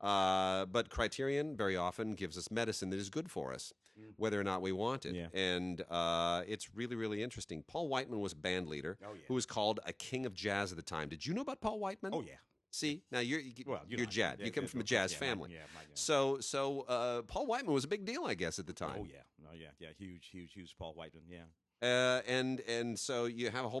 Uh, but Criterion very often gives us medicine that is good for us, whether or not we want it. Yeah. And uh, it's really, really interesting. Paul Whiteman was band leader, Oh, yeah. who was called a king of jazz at the time. Did you know about Paul Whiteman? Oh yeah. See, now you're you, Well, you you're jazz. You come from a jazz yeah, family. yeah, my- yeah. So so uh, Paul Whiteman was a big deal, I guess, at the time. Oh yeah, no, yeah, yeah, huge, huge, huge. Paul Whiteman, yeah. Uh, and and so you have a whole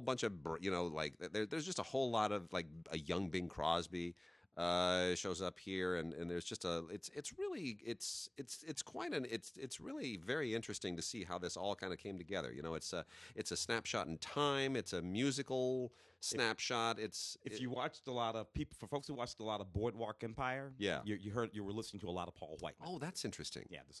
bunch of you know like there, there's just a whole lot of like a young Bing Crosby uh, shows up here, and, and there's just a it's it's really it's it's it's quite an it's it's really very interesting to see how this all kind of came together. You know, it's a it's a snapshot in time. It's a musical snapshot. It's If it- you watched a lot of people, for folks who watched a lot of Boardwalk Empire, Yeah. you, you heard you were listening to a lot of Paul Whiteman. oh that's interesting. yeah, there's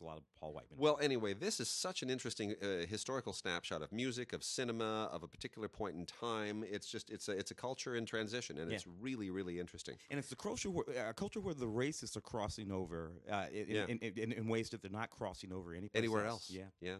a lot of Paul Whiteman. Well, anyway, this is such an interesting uh, historical snapshot of music, of cinema, of a particular point in time. It's just it's a it's a culture in transition, and Yeah. it's really really interesting. and it's a culture where, uh, a culture where the racists are crossing over uh, in, Yeah. in, in, in, in ways that they're not crossing over any Anywhere else, Yeah. yeah.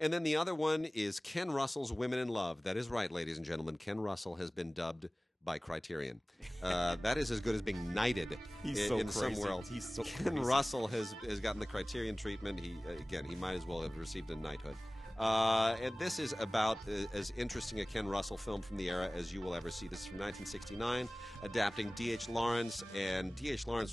And then the other one is Ken Russell's Women in Love. That is right, ladies and gentlemen. Ken Russell has been dubbed by Criterion. Uh, that is as good as being knighted He's in, so in some crazy. worlds. He's so Ken crazy. Russell has has gotten the Criterion treatment. He again, he might as well have received a knighthood. Uh, and this is about uh, as interesting a Ken Russell film from the era as you will ever see. This is from 1969, adapting D.H. Lawrence, and D.H. Lawrence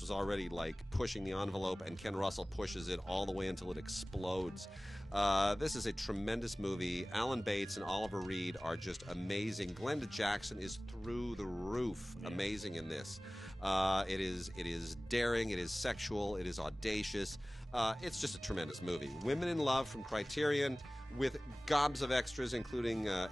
was already like pushing the envelope, and Ken Russell pushes it all the way until it explodes. Uh, this is a tremendous movie. Alan Bates and Oliver Reed are just amazing. Glenda Jackson is through the roof, amazing in this. Uh, it is it is daring, it is sexual, it is audacious. Uh, it's just a tremendous movie. Women in Love from Criterion with gobs of extras, including uh,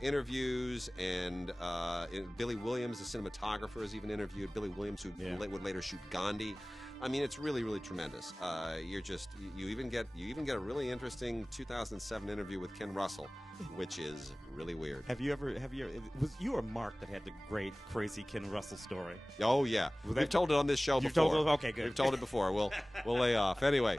interviews and uh, Billy Williams, the cinematographer, is even interviewed. Billy Williams, who Yeah. would later shoot Gandhi. I mean, it's really, really tremendous. Uh, you're just you, even get you even get a really interesting 2007 interview with Ken Russell, which is really weird. Have you ever? Have you? Was you or Mark that had the great crazy Ken Russell story? Oh yeah, we've that- told it on this show You've before. told it? Okay, good. We've told it before. We'll we'll lay off anyway.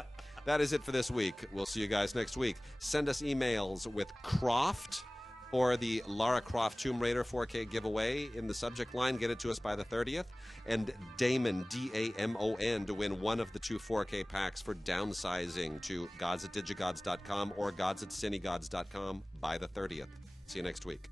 That is it for this week. We'll see you guys next week. Send us emails with Croft or the Lara Croft Tomb Raider 4K giveaway in the subject line. Get it to us by the 30th. And Damon, D A M O N, to win one of the two 4K packs for downsizing to gods at digigods.com or gods at cinegods.com by the 30th. See you next week.